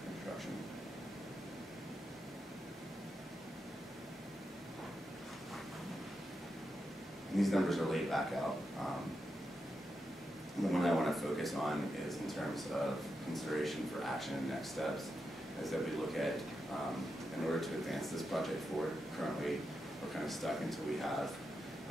construction. And these numbers are laid back out. Um, The one I want to focus on is in terms of consideration for action and next steps, is that we look at, um, in order to advance this project forward, currently, we're kind of stuck until we have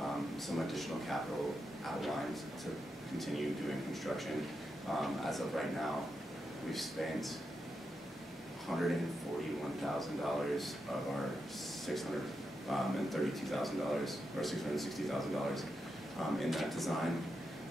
um, some additional capital outlined to continue doing construction. Um, As of right now, we've spent hundred and forty-one thousand dollars of our six hundred um, or six hundred and sixty thousand dollars um, in that design.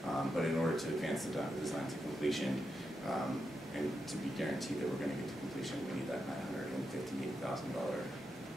Um, But in order to advance the design to completion, um, and to be guaranteed that we're gonna get to completion, we need that nine hundred and fifty-eight thousand dollar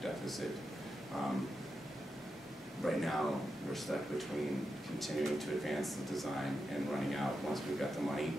deficit. Um, Right now, we're stuck between continuing to advance the design and running out once we've got the money,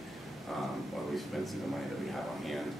um, or we've spent through the money that we have on hand.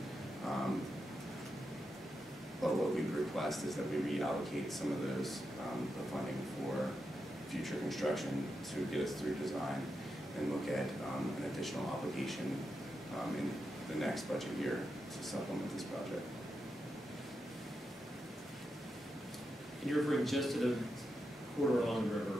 Um, But what we request is that we reallocate some of those, um, the funding for future construction to get us through design and look at, um, an additional obligation, um, in the next budget year to supplement this project. And you're referring just to the quarter along the river?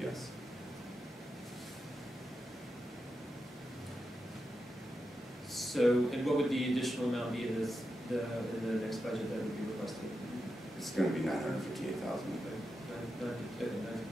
Yes. So, and what would the additional amount be in this, the, in the next budget that would be requested? It's gonna be nine hundred fifty-eight thousand. Nine- nine- okay, nine-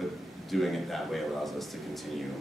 But doing it that way allows us to continue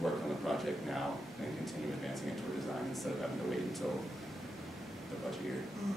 work on the project now and continue advancing it toward design instead of having to wait until the budget year. Mm.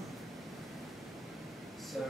So,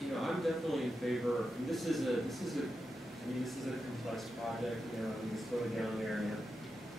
you know, I'm definitely in favor, and this is a, this is a, I mean, this is a complex project, you know, I mean, it's going down there and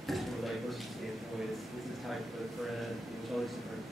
from a layperson standpoint, it's, it's a tight footprint, there's all these different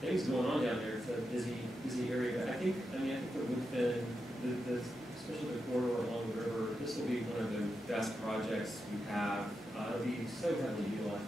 things going on down there, it's a busy, busy area, but I think, I mean, I think that Woodfin, the, the, especially the corridor along the river, this will be one of the best projects we have, uh, it'll be so heavily utilized.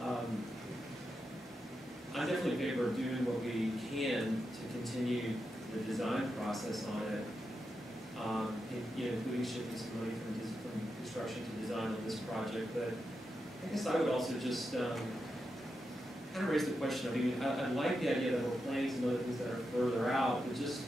Um, I'm definitely in favor of doing what we can to continue the design process on it. Um, you know, including shifting some money from, from construction to design on this project, but I guess I would also just, um, kind of raise the question, I mean, I, I like the idea that we're planning some other things that are further out, but just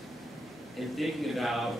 in thinking about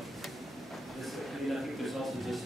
this, I mean, I think there's also just,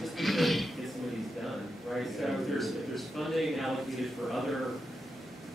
just need to get some of these done, right? So if there's, if there's funding allocated for other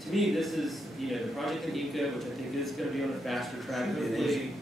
to me, this is, you know, the project in Enka, which I think is gonna be on a faster track, hopefully.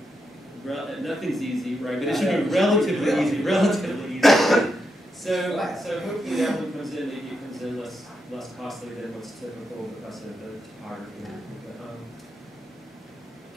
rel- Nothing's easy, right, but it should be relatively easy, relatively easy. So, so hopefully that one comes in, maybe it comes in less, less costly than what's typical because of the topography.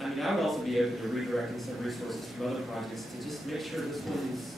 I mean, I would also be open to redirecting some resources from other projects to just make sure this one's,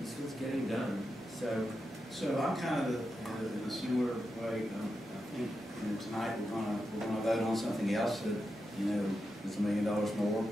this one's getting done. So, So I'm kind of in a similar way, um, I think, you know, tonight we're gonna, we're gonna vote on something else that, you know, is a million dollars more.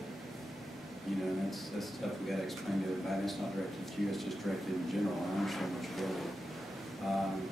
You know, and that's, that's stuff we gotta explain to everybody, it's not directed to you, it's just directed in general, I understand what you're doing. Um,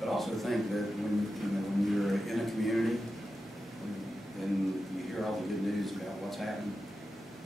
But also think that when, you know, when you're in a community, you hear all the good news about what's happening,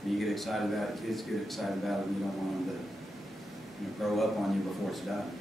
and you get excited about it, kids get excited about it, and you don't want them to, you know, grow up on you before it's done.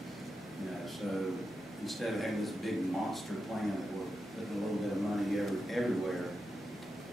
You know, so instead of having this big monster plan that we're putting a little bit of money every, everywhere,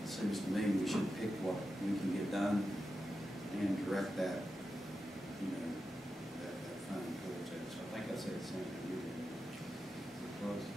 it seems to me we should pick what we can get done and direct that, you know, that, that fund towards it. So I think I'd say the same thing you. Close.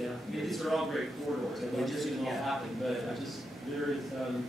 Yeah, I mean, these are all great corridors, and we're just seeing all happen, but I just, there is, um,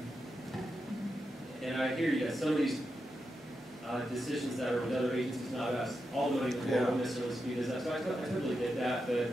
and I hear you, some of these, uh, decisions that are with other agencies, not us, all the money will not necessarily speed us up, so I, I totally get that, but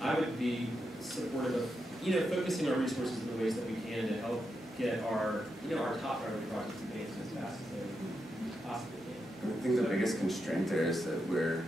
I would be supportive of, you know, focusing our resources in the ways that we can to help get our, you know, our top priority projects advanced as fast as they possibly can. I think the biggest constraint there is that we're,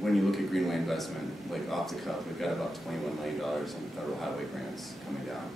when you look at Greenway investment, like off the cuff, we've got about twenty-one million dollars in federal highway grants coming down.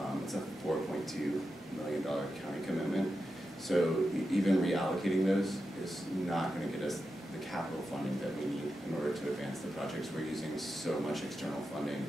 Um, it's a four point two million dollar county commitment. So even reallocating those is not gonna get us the capital funding that we need in order to advance the projects. We're using so much external funding,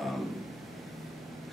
um,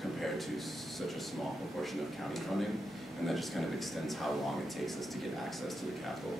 compared to such a small proportion of county funding. And that just kind of extends how long it takes us to get access to the capital.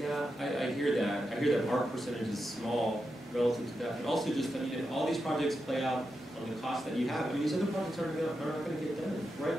Yeah, I, I hear that. I hear that our percentage is small relative to that, but also just, I mean, if all these projects play out on the cost that you have, I mean, these other projects aren't gonna, are not gonna get done, right?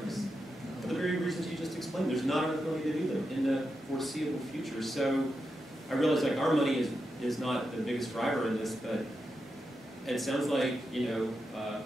For the very reasons you just explained, there's not enough money to do them in the foreseeable future. So I realize like our money is, is not the biggest driver in this, but it sounds like, you know, uh,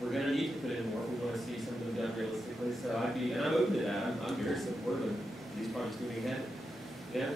we're gonna need to put in more. We wanna see some of them done realistically, so I'd be, and I'm open to that. I'm, I'm very supportive of these projects moving ahead. Yeah?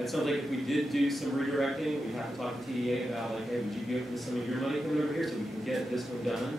It sounds like if we did do some redirecting, we'd have to talk to TDA about like, hey, would you be open to some of your money coming over here so we can get this one done?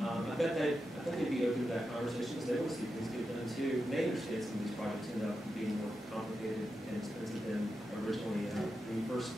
Um, I bet that, I bet they'd be open to that conversation, because they want to see things get done too. And They understand some of these projects end up being more complicated and expensive than originally, uh, when you first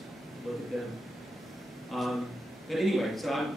look at them. Um, but anyway, so I'm,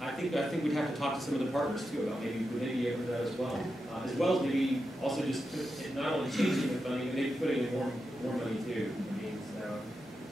I think, I think we'd have to talk to some of the partners too about maybe, would they be open to that as well? Uh, as well as maybe also just put- not only changing the funding, but maybe putting in more, more money too.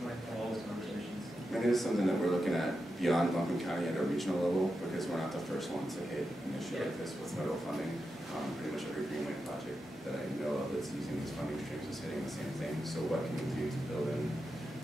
I mean, so, might have all those conversations. I it's something that we're looking at beyond Buncombe County at a regional level, because we're not the first ones to hit an issue like this with federal funding. Um, pretty much every Greenway project that I know of that's using these funding streams is hitting the same thing. So what can we do to build in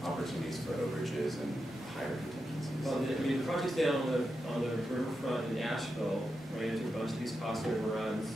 opportunities for overages and higher contingencies? Well, the- I mean, the projects down on the, on the riverfront in Asheville ran into a bunch of these cost overruns.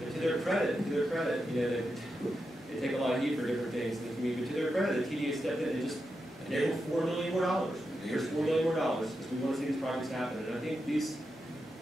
But to their credit, to their credit, you know, they, they take a lot of heat for different things in the community, but to their credit, the TDA stepped in and just enabled four million more dollars. Here's four million more dollars, because we want to see these projects happen, and I think these,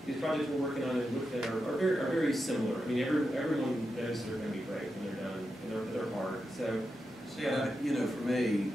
these projects we're working on in Woodfin are, are very, are very similar. I mean, every, everyone knows they're gonna be great when they're done, and they're, they're hard, so, See, I- you know, for me,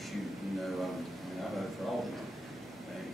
shoot, you know, um, I mean, I vote for all of them.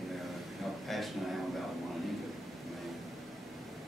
You know, how passionate I am about in I mean,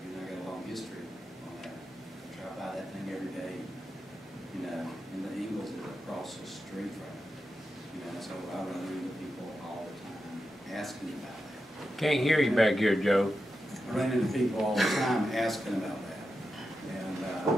you know, I got a long history on that. I drive by that thing every day, you know, and the Ingles is across the street from know, so I run into people all the time asking about that. Can't hear you back here, Joe. I run into people all the time asking about that. And, uh,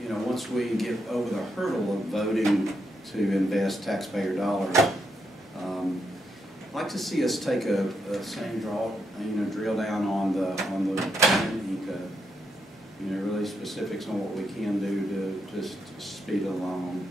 you know, once we get over the hurdle of voting to invest taxpayer dollars, um, I'd like to see us take a, a same draw, you know, drill down on the, on the, Enka, you know, really specifics on what we can do to just speed along.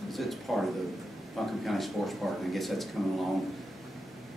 Because it's part of the Buncombe County Sports Park, and I guess that's coming along,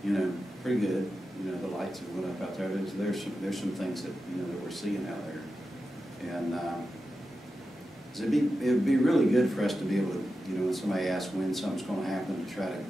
you know, pretty good. You know, the lights that went up out there, there's, there's some, there's some things that, you know, that we're seeing out there. And, um, it'd be, it'd be really good for us to be able to, you know, when somebody asks when something's gonna happen, to try to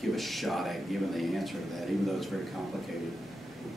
give a shot at giving the answer to that, even though it's very complicated.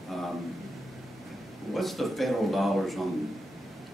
Um, What's the federal dollars on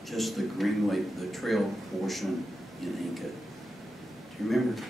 just the Greenway, the trail portion in Enka Do you remember?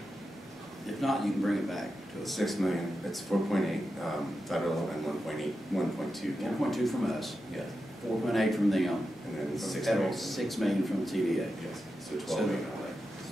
If not, you can bring it back to us. six million, it's four point eight, um, federal and one point eight, one point two. One point two from us, Yeah, four point eight from them, and then from six federal, million. six million from TDA. Yes, so So twelve million.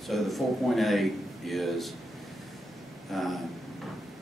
the- So the four point eight is, uh,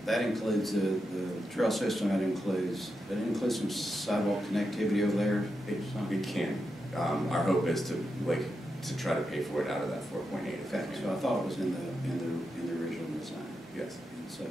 that includes the, the trail system, that includes, that includes some sidewalk connectivity over there? It, it can, um, our hope is to, like, to try to pay for it out of that four point eight if Okay, so I can. thought it was in the, in the, in the original design. Yes, And so,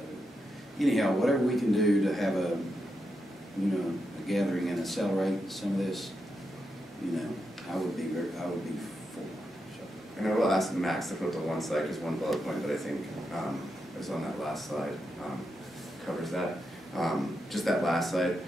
anyhow, whatever we can do to have a, you know, a gathering and accelerate some of this, you know, I would be very, I would be for, and I will ask Max to put the one slide, just one bullet point that I think, um, is on that last slide, um, covers that. Um, just that last slide,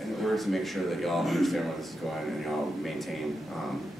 in order to make sure that y'all understand where this is going and y'all maintain, um,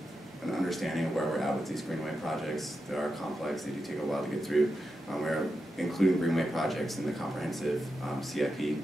an understanding of where we're at with these greenway projects, they are complex, they do take a while to get through. Um, we're including greenway projects in the comprehensive, um, CIP,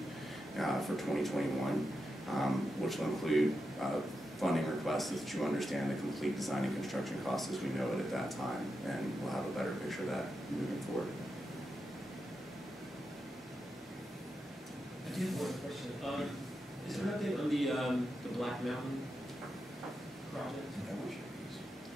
uh, for twenty twenty-one, um, which will include, uh, funding requests that you understand the complete design and construction costs as we know it at that time, and we'll have a better picture of that moving forward. I do have one question. Um, is there an update on the, um, the Black Mountain project?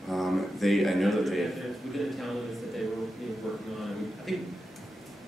Um, they, I know that they, There's Within the town limits that they were, you know, working on, I think,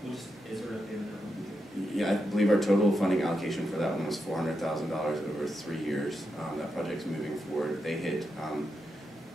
we'll just, is there an update on that one? Yeah, I believe our total funding allocation for that one was four hundred thousand dollars over three years. Um, that project's moving forward. They hit, um,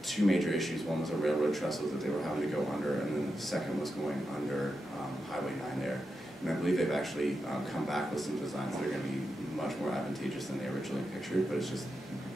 two major issues. One was a railroad trestle that they were having to go under, and then the second was going under, um, Highway nine there. And I believe they've actually, um, come back with some designs that are gonna be much more advantageous than they originally pictured, but it's just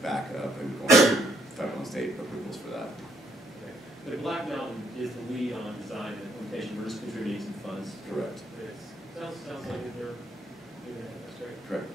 back up and going federal and state approvals for that. Okay. But Black Mountain is the lead on design and implementation, we're just contributing some funds. Correct. It's, sounds, sounds like they're doing it, that's great. Correct.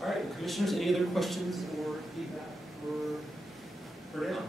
All right, commissioners, any other questions or feedback for, for now?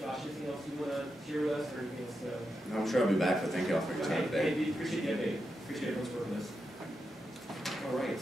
Josh, anything else you wanna share with us, or anything else, uh? I'm sure I'll be back, but thank you all for your time today. hey, appreciate the update, appreciate everyone's work with us. All right,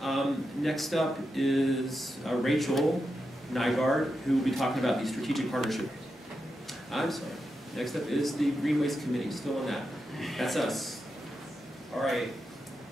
um, next up is uh, Rachel Nygaard, who will be talking about the strategic partnership. I'm sorry, next up is the Greenways Committee, still on that, that's us. All right,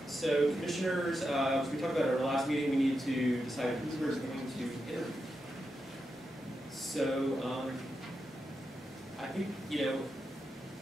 so commissioners, uh, as we talked about at our last meeting, we need to decide who is going to interview. So, um, I think, you know,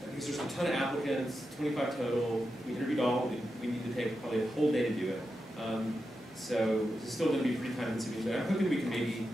because there's a ton of applicants, twenty-five total, we interviewed all, we, we need to take probably a whole day to do it. Um, so it's still gonna be pretty time consuming, but I'm hoping we can maybe,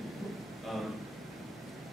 um,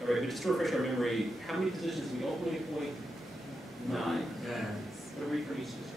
all right, but just to refresh our memory, how many positions did we ultimately appoint? Nine. What are we for each district?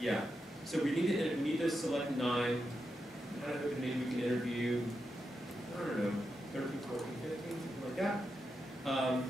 Yeah, so we need to, we need to select nine, kind of hoping maybe we can interview, I don't know, thirteen, fourteen, fifteen, something like that. Um,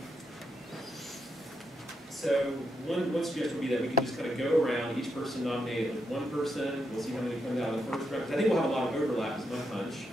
so one, one suggestion would be that we can just kind of go around, each person nominate like one person, we'll see how many come out of the first round, 'cause I think we'll have a lot of overlap is my hunch.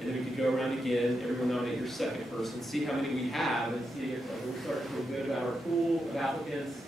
And then we could go around again, everyone nominate your second person, see how many we have, and see if like, we're starting to feel good about our pool of applicants,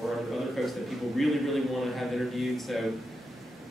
or are there other folks that people really, really want to have interviewed, so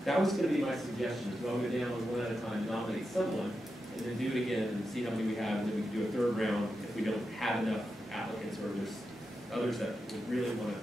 that was gonna be my suggestion, is go down one at a time, nominate someone, and then do it again and see how many we have, and then we can do a third round if we don't have enough applicants, or there's others that we really wanna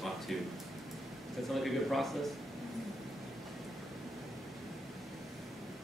talk to. Does that sound like a good process?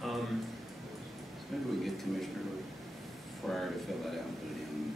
Um, Maybe we get Commissioner Fryar to fill that out and put it in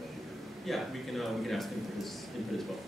the budget. yeah, we can, uh, we can ask him for his input as well.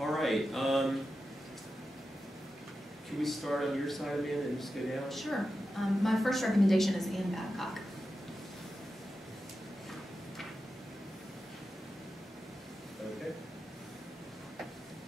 All right, um, can we start on your side, Amanda, and just go down? Sure. Um, my first recommendation is Ann Babcock. Okay.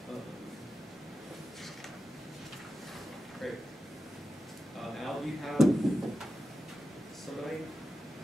Um, Great. Uh, Al, do you have somebody?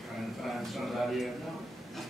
Trying to find somebody I know.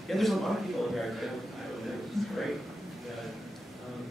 Yeah, there's a lot of people in there, I don't, know, it's great. Um,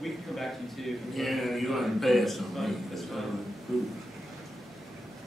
We can come back to you too. Yeah, you want to pass on me. Fine, that's fine. Who?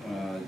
Uh,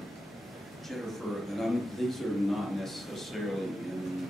Jennifer, and I'm, these are not necessarily in,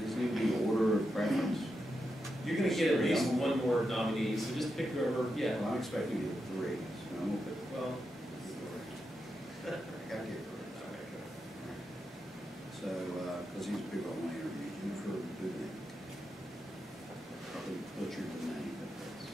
these need to be order of preference. You're gonna get at least one more nominee, so just pick whoever, yeah, Well, I'm expecting you to get three, so I'm gonna well. I gotta get three. Because uh, these people I want to interview, Jennifer Boudin. Probably butchered the name, but that's,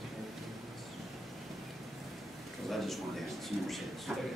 because I just wanted to ask some more six. Okay.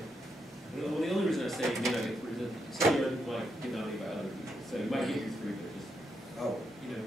Well, the only reason I say you may not get three is that of you might get nominated by other people, so you might get your three, but Oh. you know.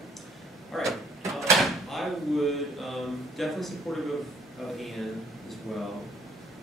All right, um, I would, um, definitely supportive of, of Ann as well.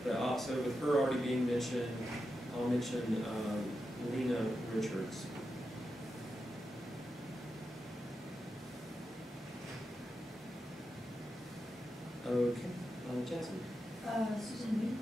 But also with her already being mentioned, I'll mention, um, Lena Richards. Okay, um, Jasmine? Uh, Susan Lee?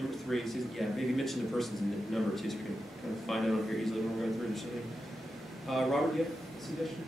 Number three, says, yeah, maybe mention the person's n- number too, so we can kind of find it on here easily when we're going through this thing. Uh, Robert, do you have a suggestion?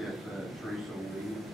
Yes, uh, Teresa Williams,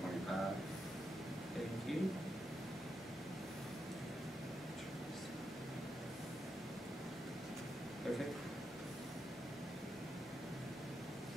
twenty-five. Thank you. Okay,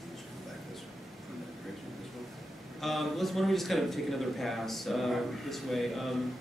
Let's go back this, from that direction, this way. um, let's, why don't we just kind of take another pass, uh, this way, um,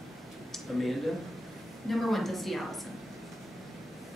Amanda? Number one, Dusty Allison.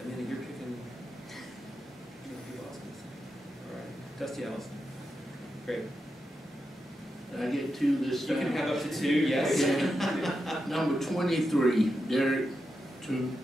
Amanda, you're picking. you know, who else is- All right, Dusty Allison. Great. Did I get two this You time? can have up to two, yes. Number twenty-three, Derek, two,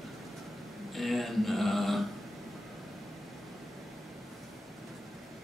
and, uh,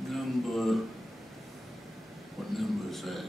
number, what number is that?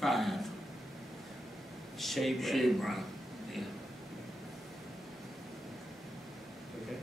Five, Shay Brown. Shay Brown, yeah. Okay.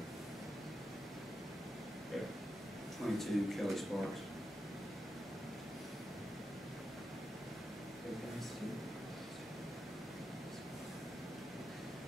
Twenty-two, Kelly Sparks.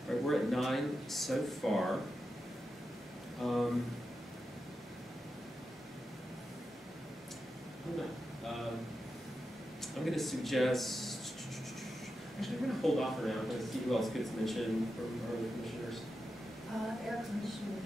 All right, we're at nine so far. Um, I'm gonna, um, I'm gonna suggest, actually, I'm gonna hold off for now, I'm gonna see who else gets mentioned from our other commissioners. Uh, Eric Commissioner.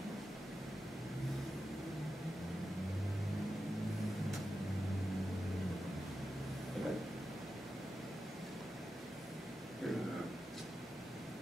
Okay.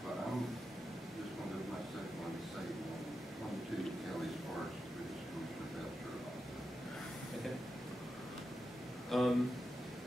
But I'm just gonna do my second one, the same one, twenty-two, Kelly Sparks, which is Commissioner Belcher. Okay. Um,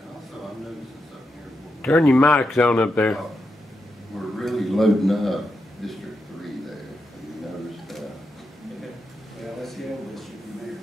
And also, I'm noticing something here. Turn your mics on up there. Uh, We're really loading up District Three there, have you noticed that? okay. Yeah, that's the old district, you may or not.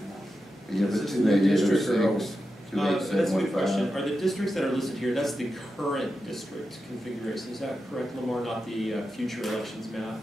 Yeah, Is but this two the eight eight district or six, two Uh, eight That's seven a one good question. five. Are the districts that are listed here, that's the current district configuration, is that correct, Lamar, not the uh, future elections map?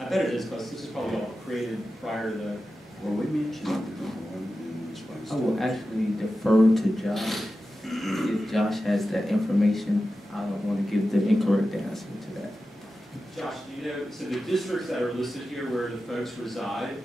I bet it is, because this is probably all created prior to the, Well, we mentioned the one in this place. I will actually defer to Josh. If Josh has that information, I don't want to give the incorrect answer to that. Josh, do you know, so the districts that are listed here where the folks reside,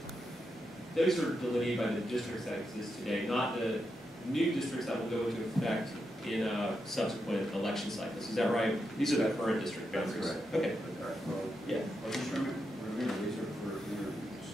those are delineated by the districts that exist today, not the new districts that will go into effect in uh, subsequent election cycles. Is that right? These are the current district That's boundaries. correct. Okay, Well, yeah. well, just remember, remember, these are for interviews.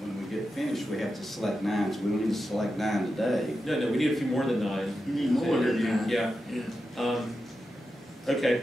When we get finished, we have to select nine, so we don't need to select nine today. No, no, we need a few more than nine. You need more than that. Yeah, Yeah. um, okay.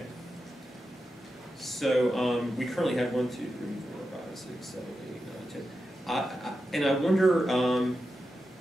So, um, we currently have one, two, three, four, five, six, seven, eight, nine, ten. I, I, and I wonder, um,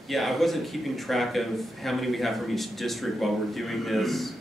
yeah, I wasn't keeping track of how many we have from each district while we're doing this.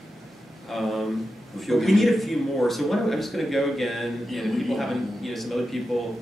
Um, we need a few more, so why don't, I'm just gonna go again, Yeah, and if people need haven't, you know, some other people.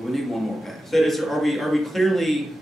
We need one more pass. So is, there- are we, are we clearly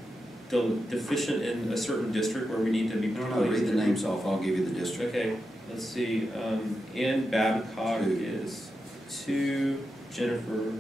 de- deficient in a certain district where we need to be? No, no, read the names off, I'll give you the district. Okay, let's see, um, Ann Babcock Two. is two, Jennifer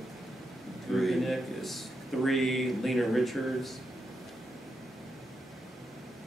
Three. Grubenick is three, Lena Richards,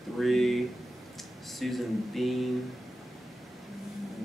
three, Susan Bean,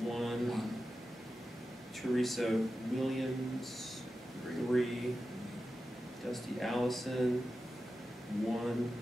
one, One. Teresa Williams, Three. Dusty Allison, one,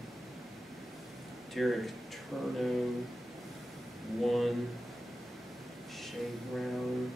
Derek Turno, one, Shay Brown,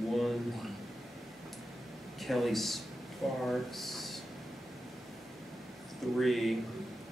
one. Kelly Sparks, three,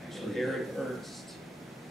Actually, Eric Ernst.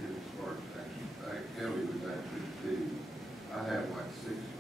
Kelly Sparks, actually, Kelly was actually two. I have like six from District Three,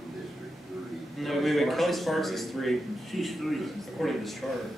No, wait, wait, Kelly Sparks is three, She's three. according to this charter.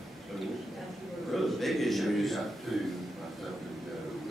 Really, the big Yeah, issue you is, got two, myself and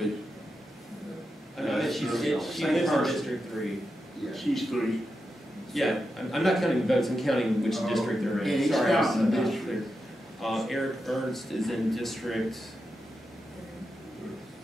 but Joe. I mean, she's, she Same lives in person. District Three. Yeah. She's three. Yeah, I'm, I'm not counting votes, I'm counting which Oh. district they're Yeah, in. he's Sorry, I was counting the not district. clear. Uh, Eric Ernst is in District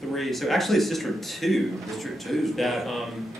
Three, so actually it's District Two District Two's. that, um,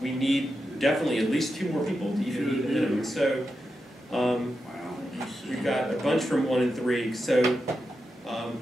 we need definitely at least two more people to even meet the minimum. So, um, We've got a bunch from one and three, so, um,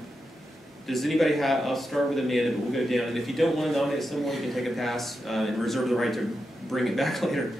does anybody have, I'll start with Amanda, but we'll go down, and if you don't wanna nominate someone, you can take a pass, uh, and reserve the right to bring it back later.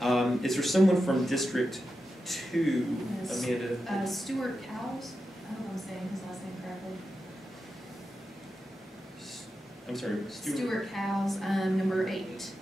Um, is there someone from District Two, Yes. Amanda? Uh, Stuart Cowles, I don't know if I'm saying his last name correctly. I'm sorry, Stuart? Stuart Cowles, um, number eight.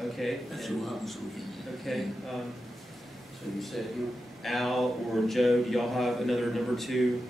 Okay, That's and- who I was okay, um, So you said you, Al or Joe, do y'all have another number two?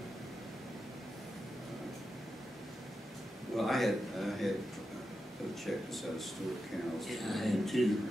well, I had, I had uh, put a check this out of Stewart County. Yeah, I had two.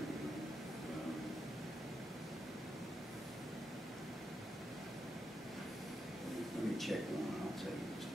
Let me check one, I'll tell you. this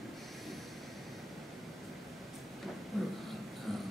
What about, uh,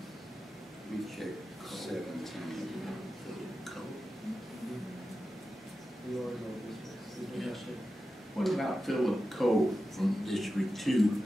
Let me check seventeen. Cole? Yeah. What about Philip Cole from District Two?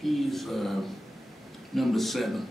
He's, uh, number seven.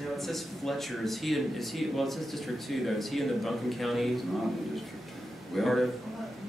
No, it says Fletcher, is he in, is he, well, it says District Two though, is he in the Buncombe County He's not in District Two. part Well, of?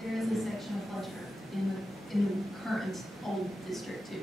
There is a section of Fletcher in the, in the current old district too.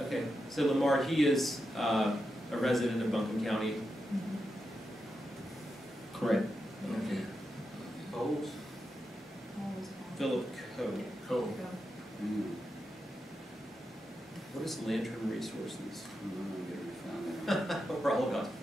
Okay, so Lamar, he is uh, a resident of Buncombe County. Correct. Okay. Bowles? Philip Code. Hmm, What is Lantern Resources? I'm gonna get her to find out. We're all about.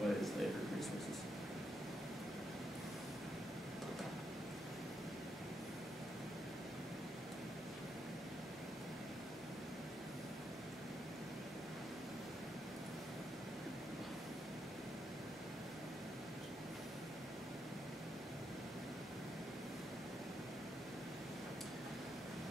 What is Lantern Resources?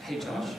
Hey Josh,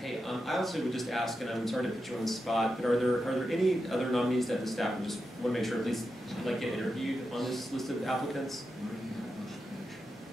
hey, um, I also would just ask, and I'm sorry to put you on the spot, but are there, are there any other nominees that the staff would just want to make sure at least like get interviewed on this list of applicants?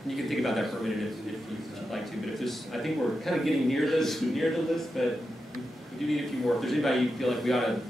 And you can think about that for a minute if, if you'd like to, but if there's, I think we're kind of getting near the, near the list, but we we do need a few more. If there's anybody you feel like we ought to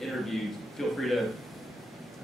interview, feel free to,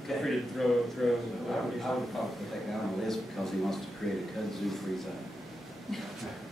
feel free to throw, throw. I would, I would probably take that guy on the list because he wants to create a kudzu free zone.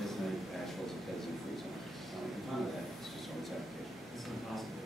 His name, Asheville's a kudzu free zone. I don't find that, it's just on its application. It's impossible.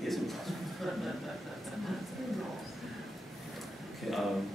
It is impossible. Okay. Um,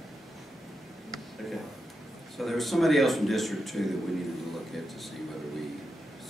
Okay. So there was somebody else from District Two that we needed to look at to see whether we.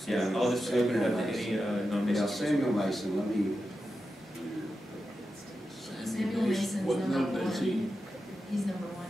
Yeah, I'll just open it up to any uh, Yeah. Samuel Mason, let me. Samuel Mason's What number number is he? one. He's number one.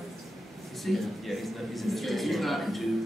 Is he? Yeah, he's not, he's in Yeah, this. he's not in two.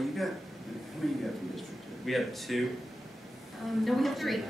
Well, you got, how many you got from District Two? We have two. Um, no, we have three. We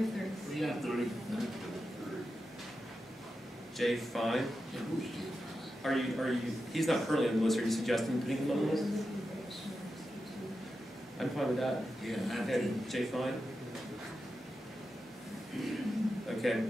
have three. We have three. Jay Fine. Yeah, who's Jay? Are you, are you, he's not currently on the list, are you suggesting putting him on the list? I'm fine with that. Yeah, I have Okay, two. Jay Fine? Okay,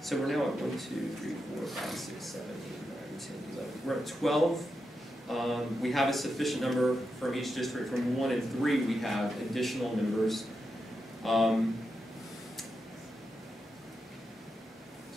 so we're now at one, two, three, four, five, six, seven, eight, nine, ten, eleven. We're at twelve. Um, we have a sufficient number from each district. From one and three, we have additional members. Um,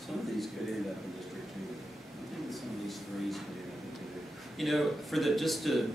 Some of these could end up in District Two. I think some of these threes could end up in two. You know, for the, just to,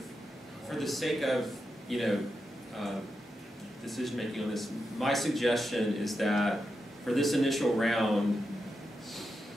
for the sake of, you know, uh, decision-making on this, my suggestion is that for this initial round,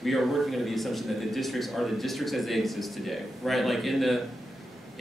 we are working under the assumption that the districts are the districts as they exist today, right? Like in the,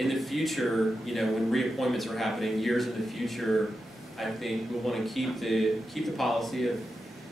in the future, you know, when reappointments are happening, years in the future, I think we'll wanna keep the, keep the policy of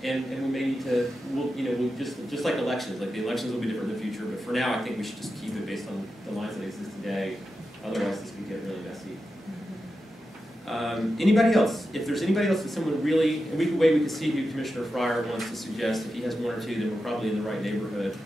And, and we may need to, we'll, you know, we'll just, just like elections, like the elections will be different in the future, but for now, I think we should just keep it based on the lines that exist today. Otherwise, this could get really messy. Um, anybody else? If there's anybody else that someone really, and we could wait, we could see who Commissioner Fryar wants to suggest. If he has one or two, then we're probably in the right neighborhood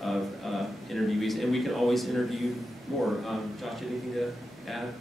of, uh, interviewees, and we can always interview more. Um, Josh, anything to add?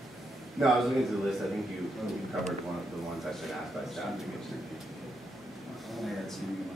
No, I was looking through the list, I think you, you covered one of the ones I've been asked by staff to get to. I'll add simulation.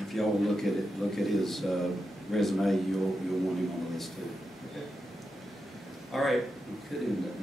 If y'all will look at it, look at his uh, resume, you'll, you'll want him on the list too. Okay. All right, We Could end up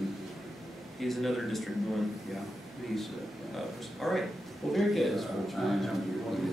he's another District One. Yeah, he's, uh, Uh, all right, well, very good. Uh, I am one,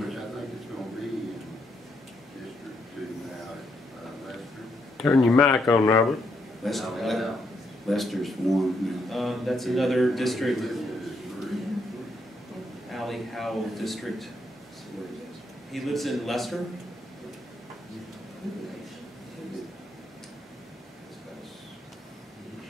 Which I think it's gonna be in District Two now, uh, Lester. Turn your mic on, Robert. Lester, Le- Lester's one, Um, that's another district, This is three. Ally Howell District. now. So where is this? He lives in Lester.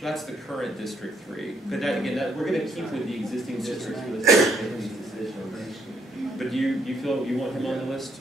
That's the current District Three. But that, again, that, we're gonna keep with the existing districts for the sake of making these decisions. But do you, you feel, you want him on the list?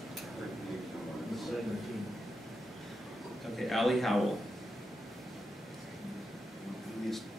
Okay, Ally Howell.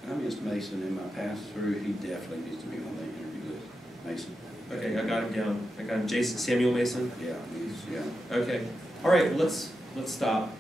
I missed Mason in my pass through, he definitely needs to be on the interview list. Mason, Okay, I got him down. I got him. Jason, Samuel Mason? yeah, he's, yeah. Okay, all right, well, let's, let's stop.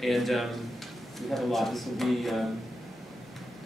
And, um, we have a lot, this will be, um,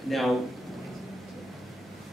now,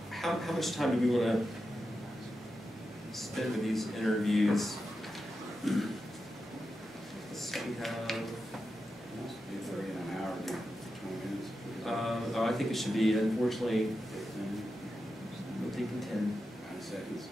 how, how much time do we wanna spend with these interviews? So we have, Do three in an hour, do twenty minutes. Uh, oh, I think it should be, unfortunately, Fifteen, we're taking ten. nine seconds.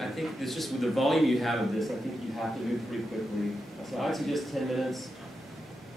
I think- it's just with the volume you have of this, I think you have to move pretty quickly. So I'd suggest ten minutes,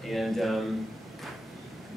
and, um,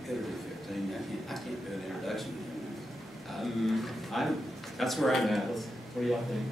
Better do fifteen, I can't, I can't do an introduction in ten. Um, I'm, that's where I'm at, Let's, what do y'all think?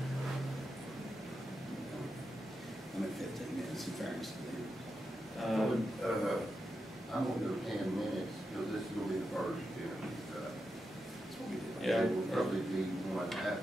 I'm at fifteen minutes in fairness to them. Um, Uh, I'm gonna go ten minutes, because this is gonna be the first interview. uh, That's what we did. Yeah. There will probably be one after that.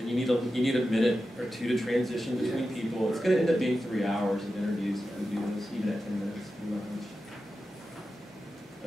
and you need a, you need a minute or two to transition between people, it's gonna end up being three hours of interviews, if we do this, even at ten minutes, not much.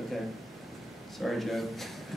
Okay, sorry, Joe.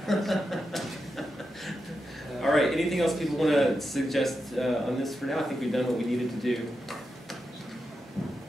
All right, anything else people wanna suggest, uh, on this for now, I think we've done what we needed to do.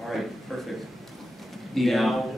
All right, perfect. Now,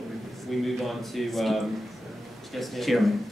we move on to, um, yes, ma'am? Chairman,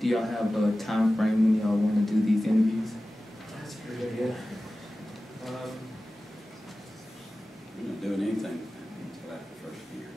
do y'all have a time frame when y'all wanna do these interviews? That's a great idea. Um, We're not doing anything until after the first year.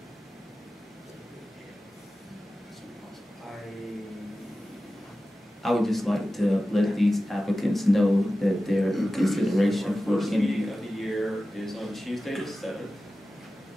I, I would just like to let these applicants know that their consideration for first meeting interview. of the year is on Tuesday the seventh.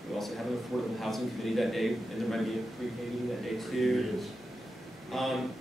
We also have an affordable housing committee that day, and there might be a pre-K meeting that day too. Um,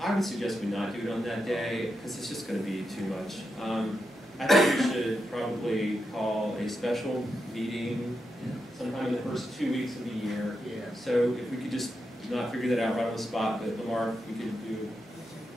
I would suggest we not do it on that day, because it's just gonna be too much. Um, I think we should probably call a special meeting sometime in the first two weeks of the year. So if we could just not figure that out right on the spot, but Lamar, if we could do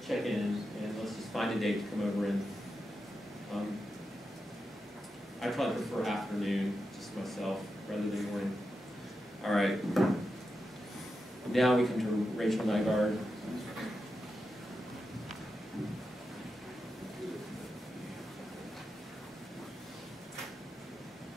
check-in, and let's just find a date to come over and, um, I probably prefer afternoon, just myself, rather than morning. All right. Now we come to Rachel Nygaard.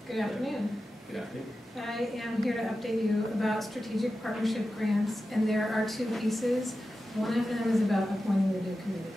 Good afternoon. Good afternoon. I am here to update you about strategic partnership grants, and there are two pieces. One of them is about appointing the new committee.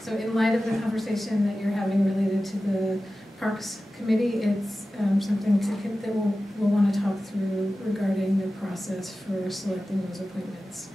So in light of the conversation that you're having related to the Parks Committee, it's um, something to, that we'll, we'll want to talk through regarding the process for selecting those appointments.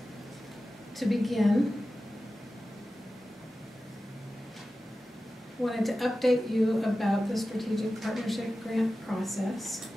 To begin, wanted to update you about the strategic partnership grant process.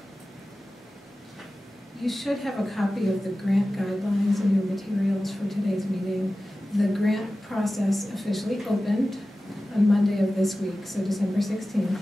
You should have a copy of the grant guidelines in your materials for today's meeting. The grant process officially opened on Monday of this week, so December 16th.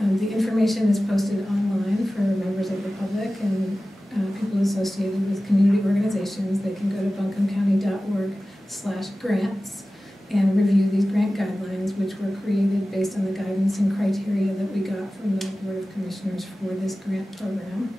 Um, The information is posted online for members of the public and uh, people associated with community organizations. They can go to buncombecounty.org slash grants and review these grant guidelines, which were created based on the guidance and criteria that we got from the Board of Commissioners for this grant program.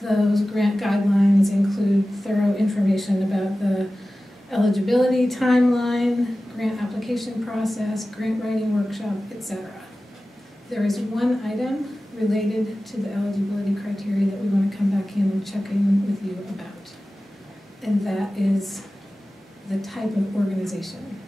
Those grant guidelines include thorough information about the eligibility timeline, grant application process, grant writing workshop, etc. There is one item related to the eligibility criteria that we want to come back in and check in with you about. And that is the type of organization.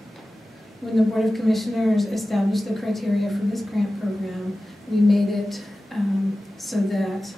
When the Board of Commissioners established the criteria for this grant program, we made it um, so that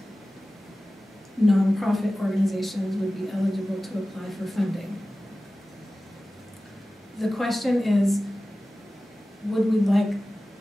nonprofit organizations would be eligible to apply for funding. The question is, would we like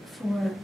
for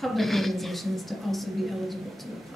public organizations to also be eligible to apply?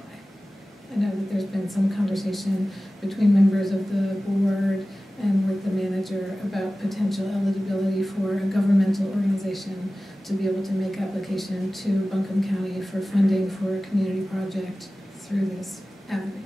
I know that there's been some conversation between members of the board and with the manager about potential eligibility for a governmental organization to be able to make application to Buncombe County for funding for a community project through this avenue.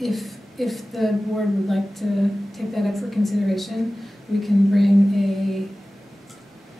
If, if the board would like to take that up for consideration, we can bring a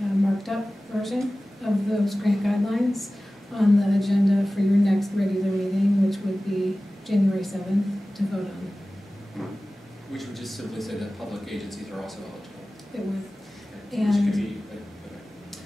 uh, marked up version of those grant guidelines on the agenda for your next regular meeting, which would be January seventh, to vote on. Which would just simply say that public agencies are also eligible. It would, Which And- could be,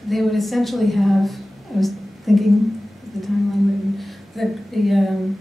they would essentially have, I was thinking, the timeline, would- the, the, um,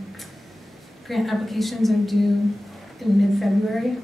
grant applications are due in mid-February,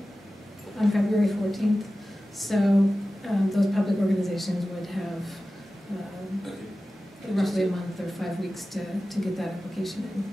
on February fourteenth. So, um, those public organizations would have, um, okay. roughly a month or five weeks to, to get that application in.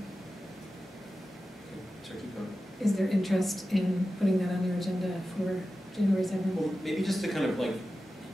Okay, Sure, keep going. Is there interest in putting that on your agenda for January seventh? Well, maybe just to kind of like,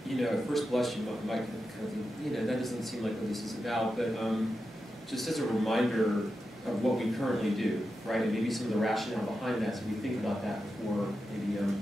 you know, at first blush, you might, might kind of think, you know, that doesn't seem like what this is about, but, um, just as a reminder of what we currently do, right, and maybe some of the rationale behind that, so we think about that before maybe, um,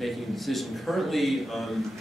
making a decision. Currently, um,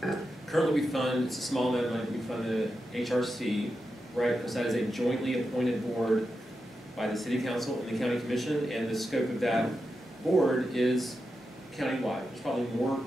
currently we fund, it's a small amount of money, we fund the HRC, right, because that is a jointly appointed board by the city council and the county commission, and the scope of that board is countywide. There's probably more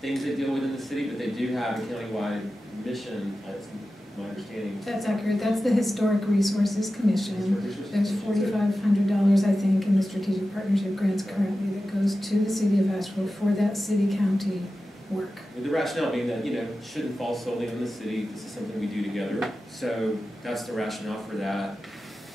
things they deal with in the city, but they do have a countywide mission, that's my understanding. That's accurate, that's the Historic Resources Commission. There's forty-five hundred dollars, I think, in the strategic partnership grants currently that goes to the city of Asheville for that city-county work. With the rationale being that, you know, it shouldn't fall solely on the city, this is something we do together. So that's the rationale for that.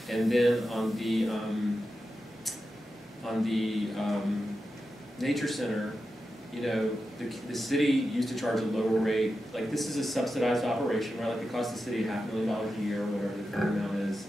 And then on the, um, on the, um, nature center, you know, the, the city used to charge a lower rate, like, this is a subsidized operation, right? Like, it costs the city half a million dollars a year, or whatever the current amount is,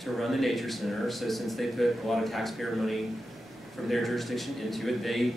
to run the nature center. So since they put a lot of taxpayer money from their jurisdiction into it, they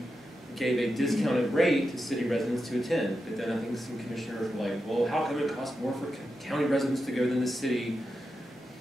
gave a discounted rate to city residents to attend. But then I think some commissioners were like, well, how come it costs more for county residents to go than the city?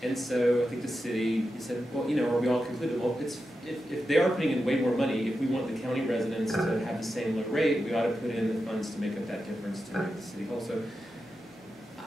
And so I think the city he said, well, you know, or we all concluded, well, it's, if, if they are putting in way more money, if we want the county residents to have the same rate, we ought to put in the funds to make up that difference to make the city whole. So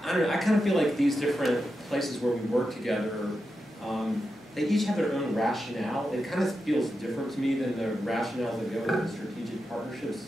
I don't know, I kind of feel like these different places where we work together, um, they each have their own rationale. It kind of feels different to me than the rationales that go with the strategic partnerships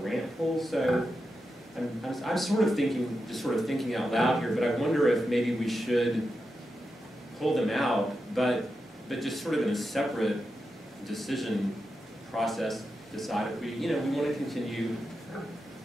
grant pool. So I'm, I'm, I'm sort of thinking, just sort of thinking out loud here, but I wonder if maybe we should pull them out, but, but just sort of in a separate decision process, decide if we, you know, we want to continue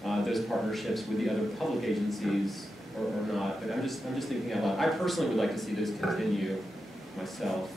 uh, those partnerships with the other public agencies or, or not. But I'm just, I'm just thinking out loud. I personally would like to see this continue myself.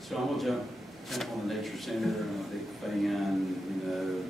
So I'm gonna jump, jump on the nature center, I'm a big fan, you know,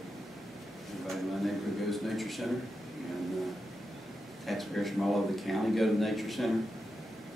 everybody in my neighborhood goes to nature center, and uh, taxpayers from all over the county go to the nature center.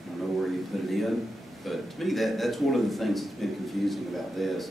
I don't know where you put it in, but to me, that, that's one of the things that's been confusing about this,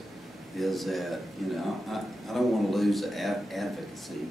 is that, you know, I, I don't wanna lose the ad- advocacy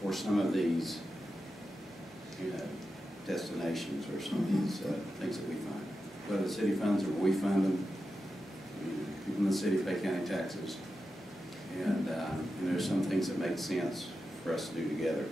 for some of these, you know, destinations or some of these, uh, things that we fund. Whether the city funds or we fund them, I mean, people in the city pay county taxes. And, uh, and there's some things that make sense for us to do together.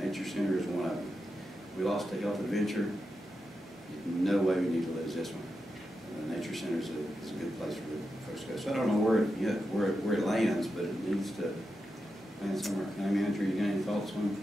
Nature Center is one of them. We lost the Health Adventure. No way we need to lose this one. Uh, Nature Center is a, is a good place for folks to go. So I don't know where it, yeah, where, it- where it lands, but it needs to, Lance somewhere. County Manager, you got any thoughts on?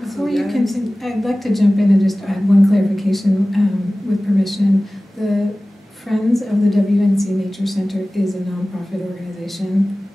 Before you continue, I'd like to jump in and just add one clarification, um, with permission. The Friends of the WNC Nature Center is a nonprofit organization.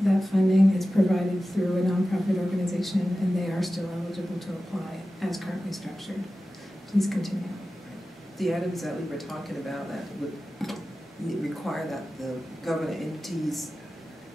That funding is provided through a nonprofit organization, and they are still eligible to apply as currently structured. Please continue. The items that we were talking about that would require that the government entities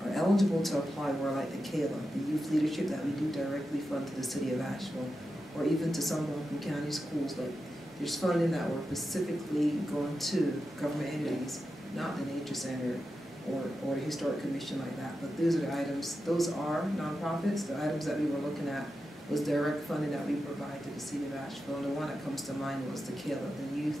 are eligible to apply were like the CALA, the youth leadership that we do directly fund to the city of Asheville, or even to some Oakland County schools, like there's funding that were specifically going to government entities, not the nature center or, or the historic commission like that, but those are the items, those are nonprofits, the items that we were looking at was direct funding that we provide to the city of Asheville. And the one that comes to mind was the KILA, the Youth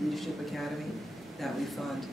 Leadership Academy, that we fund.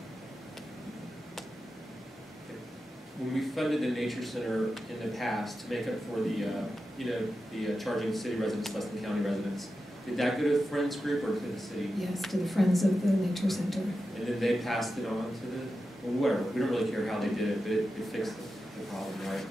When we funded the nature center in the past to make up for the, uh, you know, the uh, charging city residents less than county residents, did that go to the Friends Group or to the city? Yes, to the Friends of the Nature Center. And then they passed it on to the, well, whatever, we don't really care how they did it, but it, it fixed the, the problem, right?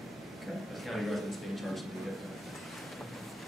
As county residents being charged something different.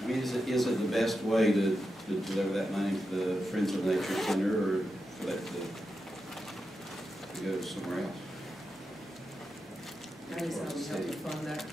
I mean, is it, is it the best way to, to deliver that money to the Friends of Nature Center or for that to, to go somewhere else? That is how we help to fund that.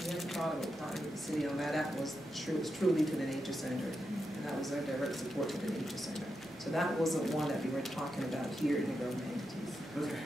We haven't thought about partnering with the city on that, that was true, was truly to the nature center, and that was our direct support to the nature center. So that wasn't one that we were talking about here in the government entities. Okay.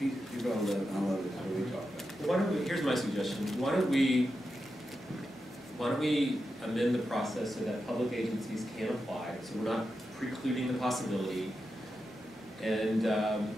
You, you brought it up, I love it, what we talk about. Why don't we, here's my suggestion, why don't we, why don't we amend the process so that public agencies can apply, so we're not precluding the possibility, and, um,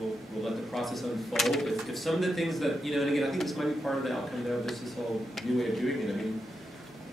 we'll, we'll let the process unfold, if, if some of the things that, you know, and again, I think this might be part of the outcome though, this, this whole new way of doing it, I mean,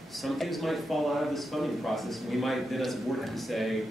some things might fall out of this funding process, and we might then as a board have to say,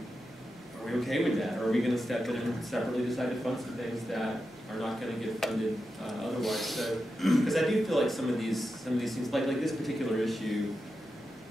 are we okay with that, or are we gonna step in and separately decide to fund some things that are not gonna get funded, uh, otherwise, so, because I do feel like some of these, some of these things, like, like this particular issue,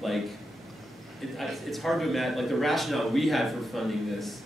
like, it, I, it's hard to imagine, like, the rationale we had for funding this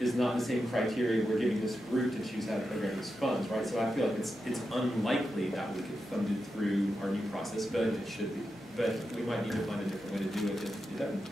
is not the same criteria we're giving this group to choose how to program these funds, right? So I feel like it's, it's unlikely that we get funded through our new process, but it should be. But we might need to find a different way to do it if it doesn't.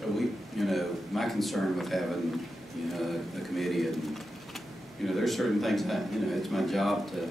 So we, you know, my concern with having, you know, a committee and, you know, there's certain things that, you know, it's my job to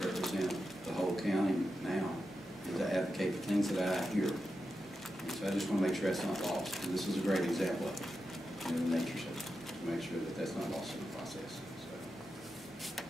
represent the whole county now and to advocate for things that I hear. And so I just want to make sure that's not lost. And this is a great example of, it, you know, the nature center, to make sure that that's not lost in the process. So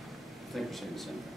I think we're saying the same thing.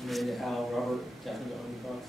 And then Al, Robert, Catherine, got any thoughts?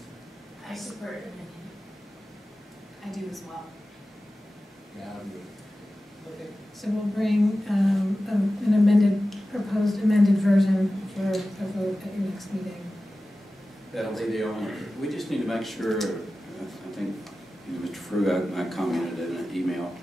I support it. I do as well. Yeah, I'm good. So we'll bring um, a- an amended, proposed amended version for a vote at your next meeting. That'll be the only, we just need to make sure, I think, you know, Mr. Frew, I I commented in an email,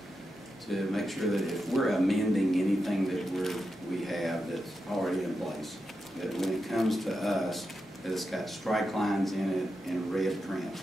to make sure that if we're amending anything that we're, we have that's already in place, that when it comes to us, that it's got strike lines in it in red print.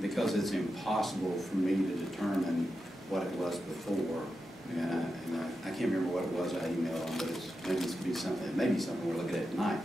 Because it's impossible for me to determine what it was before. And I, and I, I can't remember what it was I emailed on, but it's, maybe it's be something, it may be something we're looking at tonight.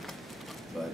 But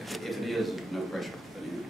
if, if it is, no pressure, but anyway.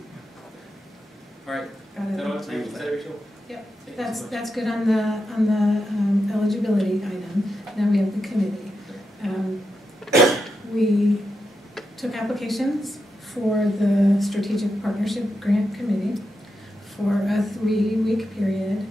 All right, Got is that all, is? Yep, That's, that's good on the, on the um, eligibility item. Now we have the committee. Um, We took applications for the Strategic Partnership Grant Committee for a three-week period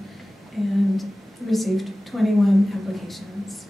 and received 21 applications.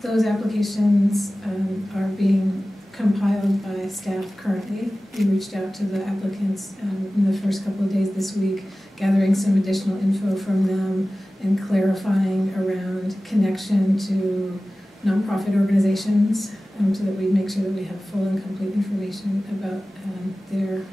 Those applications um, are being compiled by staff currently. We reached out to the applicants um, in the first couple of days this week, gathering some additional info from them and clarifying around connection to nonprofit organizations, um, so that we make sure that we have full and complete information about um, their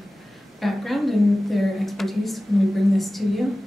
background and their expertise when we bring this to you.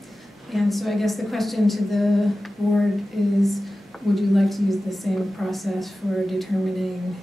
And so I guess the question to the board is, would you like to use the same process for determining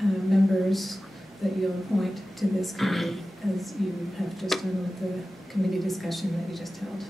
uh, members that you'll appoint to this committee as you have just done with the committee discussion that you just held?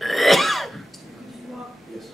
Could you walk, Yes.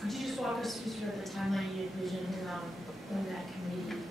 could you just walk us through sort of the timeline you envision, um, when that committee?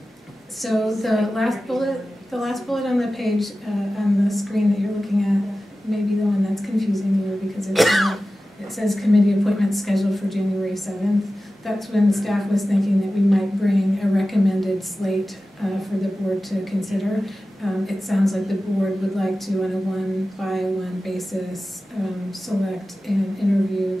So the last bullet, the last bullet on the page, uh, on the screen that you're looking at, may be the one that's confusing you because it says committee appointments scheduled for January seventh. That's when staff was thinking that we might bring a recommended slate, uh, for the board to consider. Um, it sounds like the board would like to, on a one-by-one basis, um, select and interview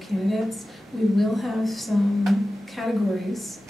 candidates. We will have some categories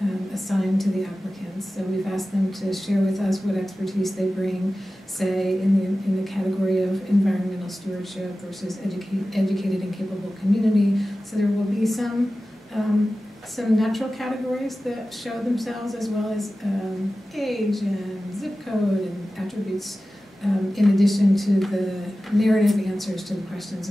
um, assigned to the applicants. So we've asked them to share with us what expertise they bring, say, in the, in the category of environmental stewardship versus educate, educated and capable community. So there will be some, um, some natural categories that show themselves as well as um, age and zip code and attributes um, in addition to the narrative answers to the questions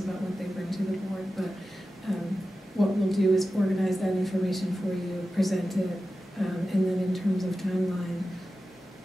about what they bring to the board. But um, what we'll do is organize that information for you, present it, um, and then in terms of timeline,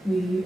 we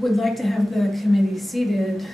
would like to have the committee seated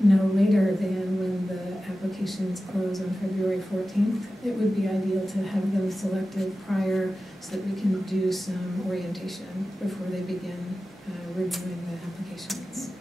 no later than when the applications close on February fourteenth. It would be ideal to have them selected prior so that we can do some orientation before they begin uh, reviewing the applications.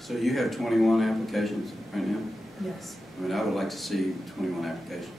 So you have twenty-one applications right now? Yes, I mean, I would like to see twenty-one applications,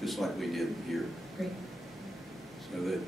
just like we did here. great. So that,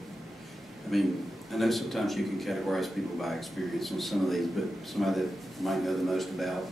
I mean, I know sometimes you can categorize people by experience on some of these, but somebody that might know the most about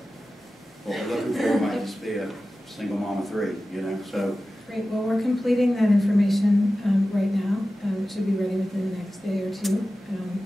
what we're looking for might just be a single mom of three, you know, so. Great, well, we're completing that information um, right now. Um, It should be ready within the next day or two. Um,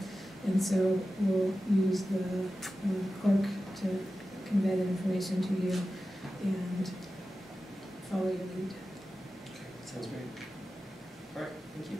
And so we'll use the uh, clerk to convey that information to you and follow your lead. Sounds great. All right, thank you.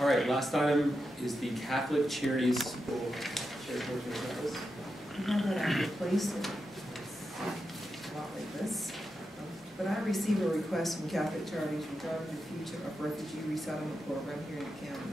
All right, last item is the Catholic Charities School. Chairperson Travis. I have that out of place. It's a lot like this. But I received a request from Catholic Charities regarding the future of refugee resettlement program here in the county.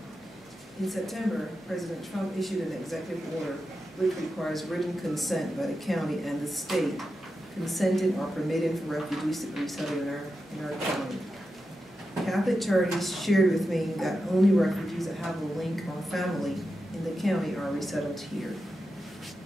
In September, President Trump issued an executive order which requires written consent by the county and the state consenting or permitting for refugees to be resettled in our, in our county. Catholic Charities shared with me that only refugees that have a link or family in the county are resettled here.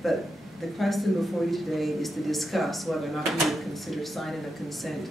But the question before you today is to discuss whether or not we would consider signing a consent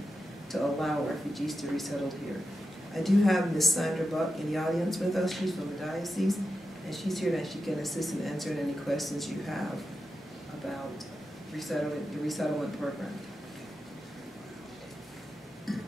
to allow refugees to resettle here. I do have Ms. Sandra Buck in the audience with us, she's from the diocese, and she's here that she can assist in answering any questions you have about resettlement, the resettlement program.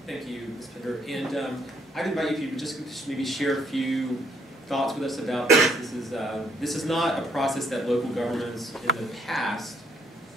Thank you, Ms. Pinder. And um, I'd invite you if you would just maybe share a few thoughts with us about this. This is, uh, this is not a process that local governments in the past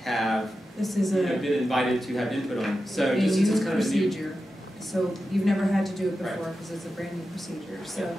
have This is you know, been invited to have input on. So a just, new it's kind of a new. procedure. So you've never had to do it before because it's a brand new procedure. So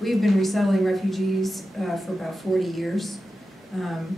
we've been resettling refugees uh, for about 40 years. Um,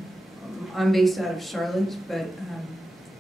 I'm based out of Charlotte, but um,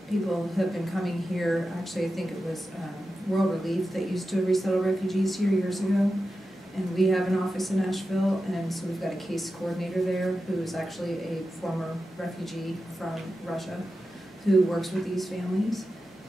people have been coming here, actually, I think it was um, World Relief that used to resettle refugees here years ago. And we have an office in Asheville, and so we've got a case coordinator there who is actually a former refugee from Russia who works with these families.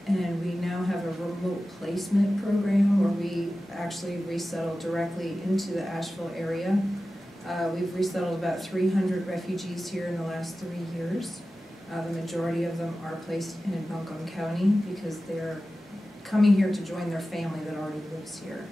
And we now have a remote placement program where we actually resettle directly into the Asheville area. Uh, we've resettled about three hundred refugees here in the last three years. Uh, the majority of them are placed in Buncombe County because they're coming here to join their family that already lives here.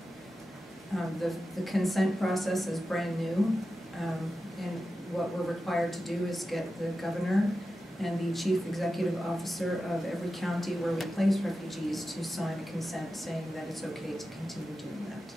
Um, the, the consent process is brand new, um, and what we're required to do is get the governor and the chief executive officer of every county where we place refugees to sign a consent saying that it's okay to continue doing that.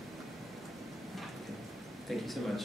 Thank you so much.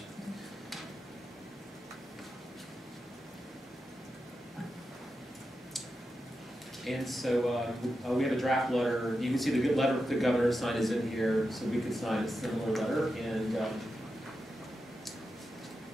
And so uh, uh, we have a draft letter. You can see the letter the governor signed is in here, so we could sign a similar letter. And um,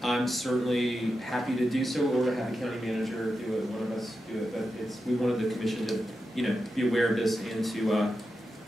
I'm certainly happy to do so, or to have the county manager do it, one of us do it. But it's, we wanted the commission to, you know, be aware of this and to uh,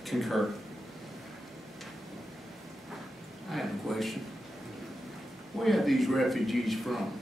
concur. I have a question. Where are these refugees from?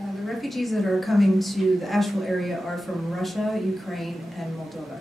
Uh, the refugees that are coming to the Asheville area are from Russia, Ukraine, and Moldova.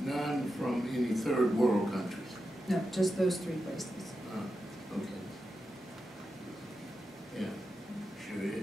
None from any third world countries. No, just those three places. Ah, okay. Yeah, sure.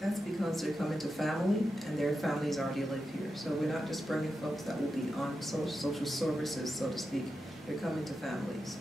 That's because they're coming to family and their families already live here. So we're not just bringing folks that will be on social, social services, so to speak. They're coming to families.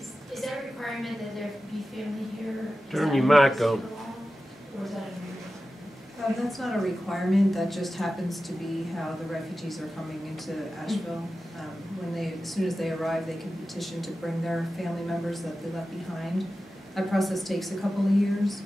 Is, is that a requirement that there be family here? Turn your mic on. Or is that a new? Uh, that's not a requirement, that just happens to be how the refugees are coming into Asheville. Um, when they, as soon as they arrive, they can petition to bring their family members that they left behind. That process takes a couple of years,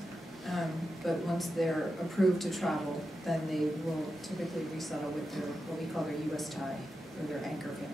um, but once they're approved to travel, then they will typically resettle with their, what we call their US tie, or their anchor family.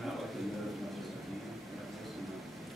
I'd like to know as much as I can.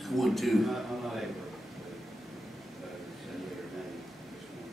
I would too. I'm not, I'm not able to, uh, send their name, just want,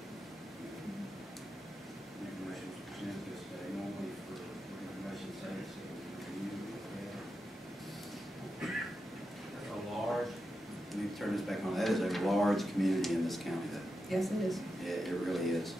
you know, information presented this day, normally for information sake, so we can That's a large. Let me turn this back on, that is a large community in this county, that, Yes, it is. it, it really is.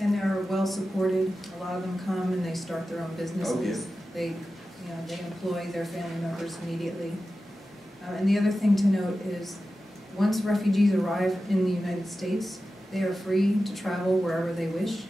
And they're well supported, a lot of them come and they start their own businesses. Oh. They, you know, they employ their family members immediately. Uh, and the other thing to note is, once refugees arrive in the United States, they are free to travel wherever they wish.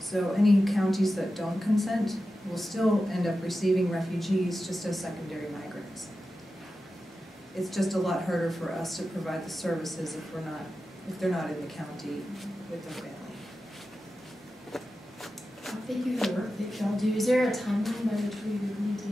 So any counties that don't consent will still end up receiving refugees just as secondary migrants. It's just a lot harder for us to provide the services if we're not, if they're not in the county with their family. Thank you for the work that y'all do. Is there a timeline by which we would need to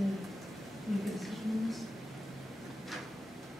make a decision on this?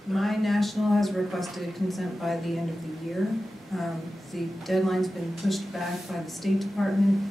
My national has requested consent by the end of the year. Um, The deadline's been pushed back by the State Department,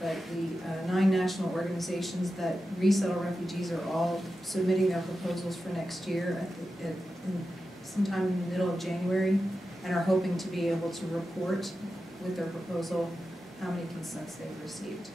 but the uh, nine national organizations that resettle refugees are all submitting their proposals for next year at the- at- in- sometime in the middle of January, and are hoping to be able to report with their proposal how many consents they've received.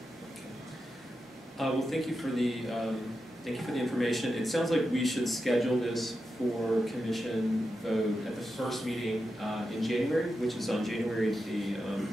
Uh, well, thank you for the, um, thank you for the information. It sounds like we should schedule this for commission vote at the first meeting, uh, in January, which is on January, the, um,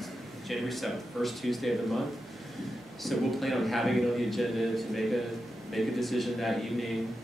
January seventh, first Tuesday of the month. So we'll plan on having it on the agenda to make a, make a decision that evening.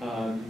Um,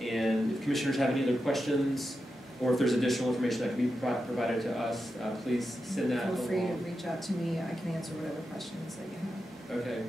and if commissioners have any other questions, or if there's additional information that can be provi- provided to us, uh, please send that Feel along. free to reach out to me, I can answer whatever questions that you have. Okay,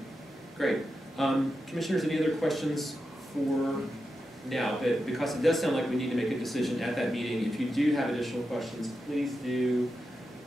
great. Um, Commissioners, any other questions for now? But because it does sound like we need to make a decision at that meeting, if you do have additional questions, please do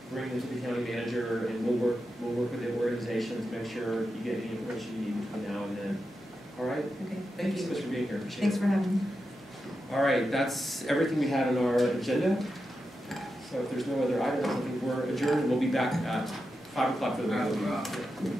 bring them to the county manager and we'll work, we'll work with the organization to make sure you get any information you need between now and then. All right? Okay, Thank you so much for being here, appreciate it. Thanks for having me. All right, that's everything we had on our agenda. So if there's no other items, I think we're adjourned. We'll be back at five o'clock for the meeting.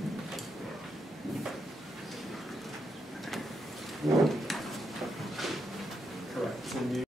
Correct.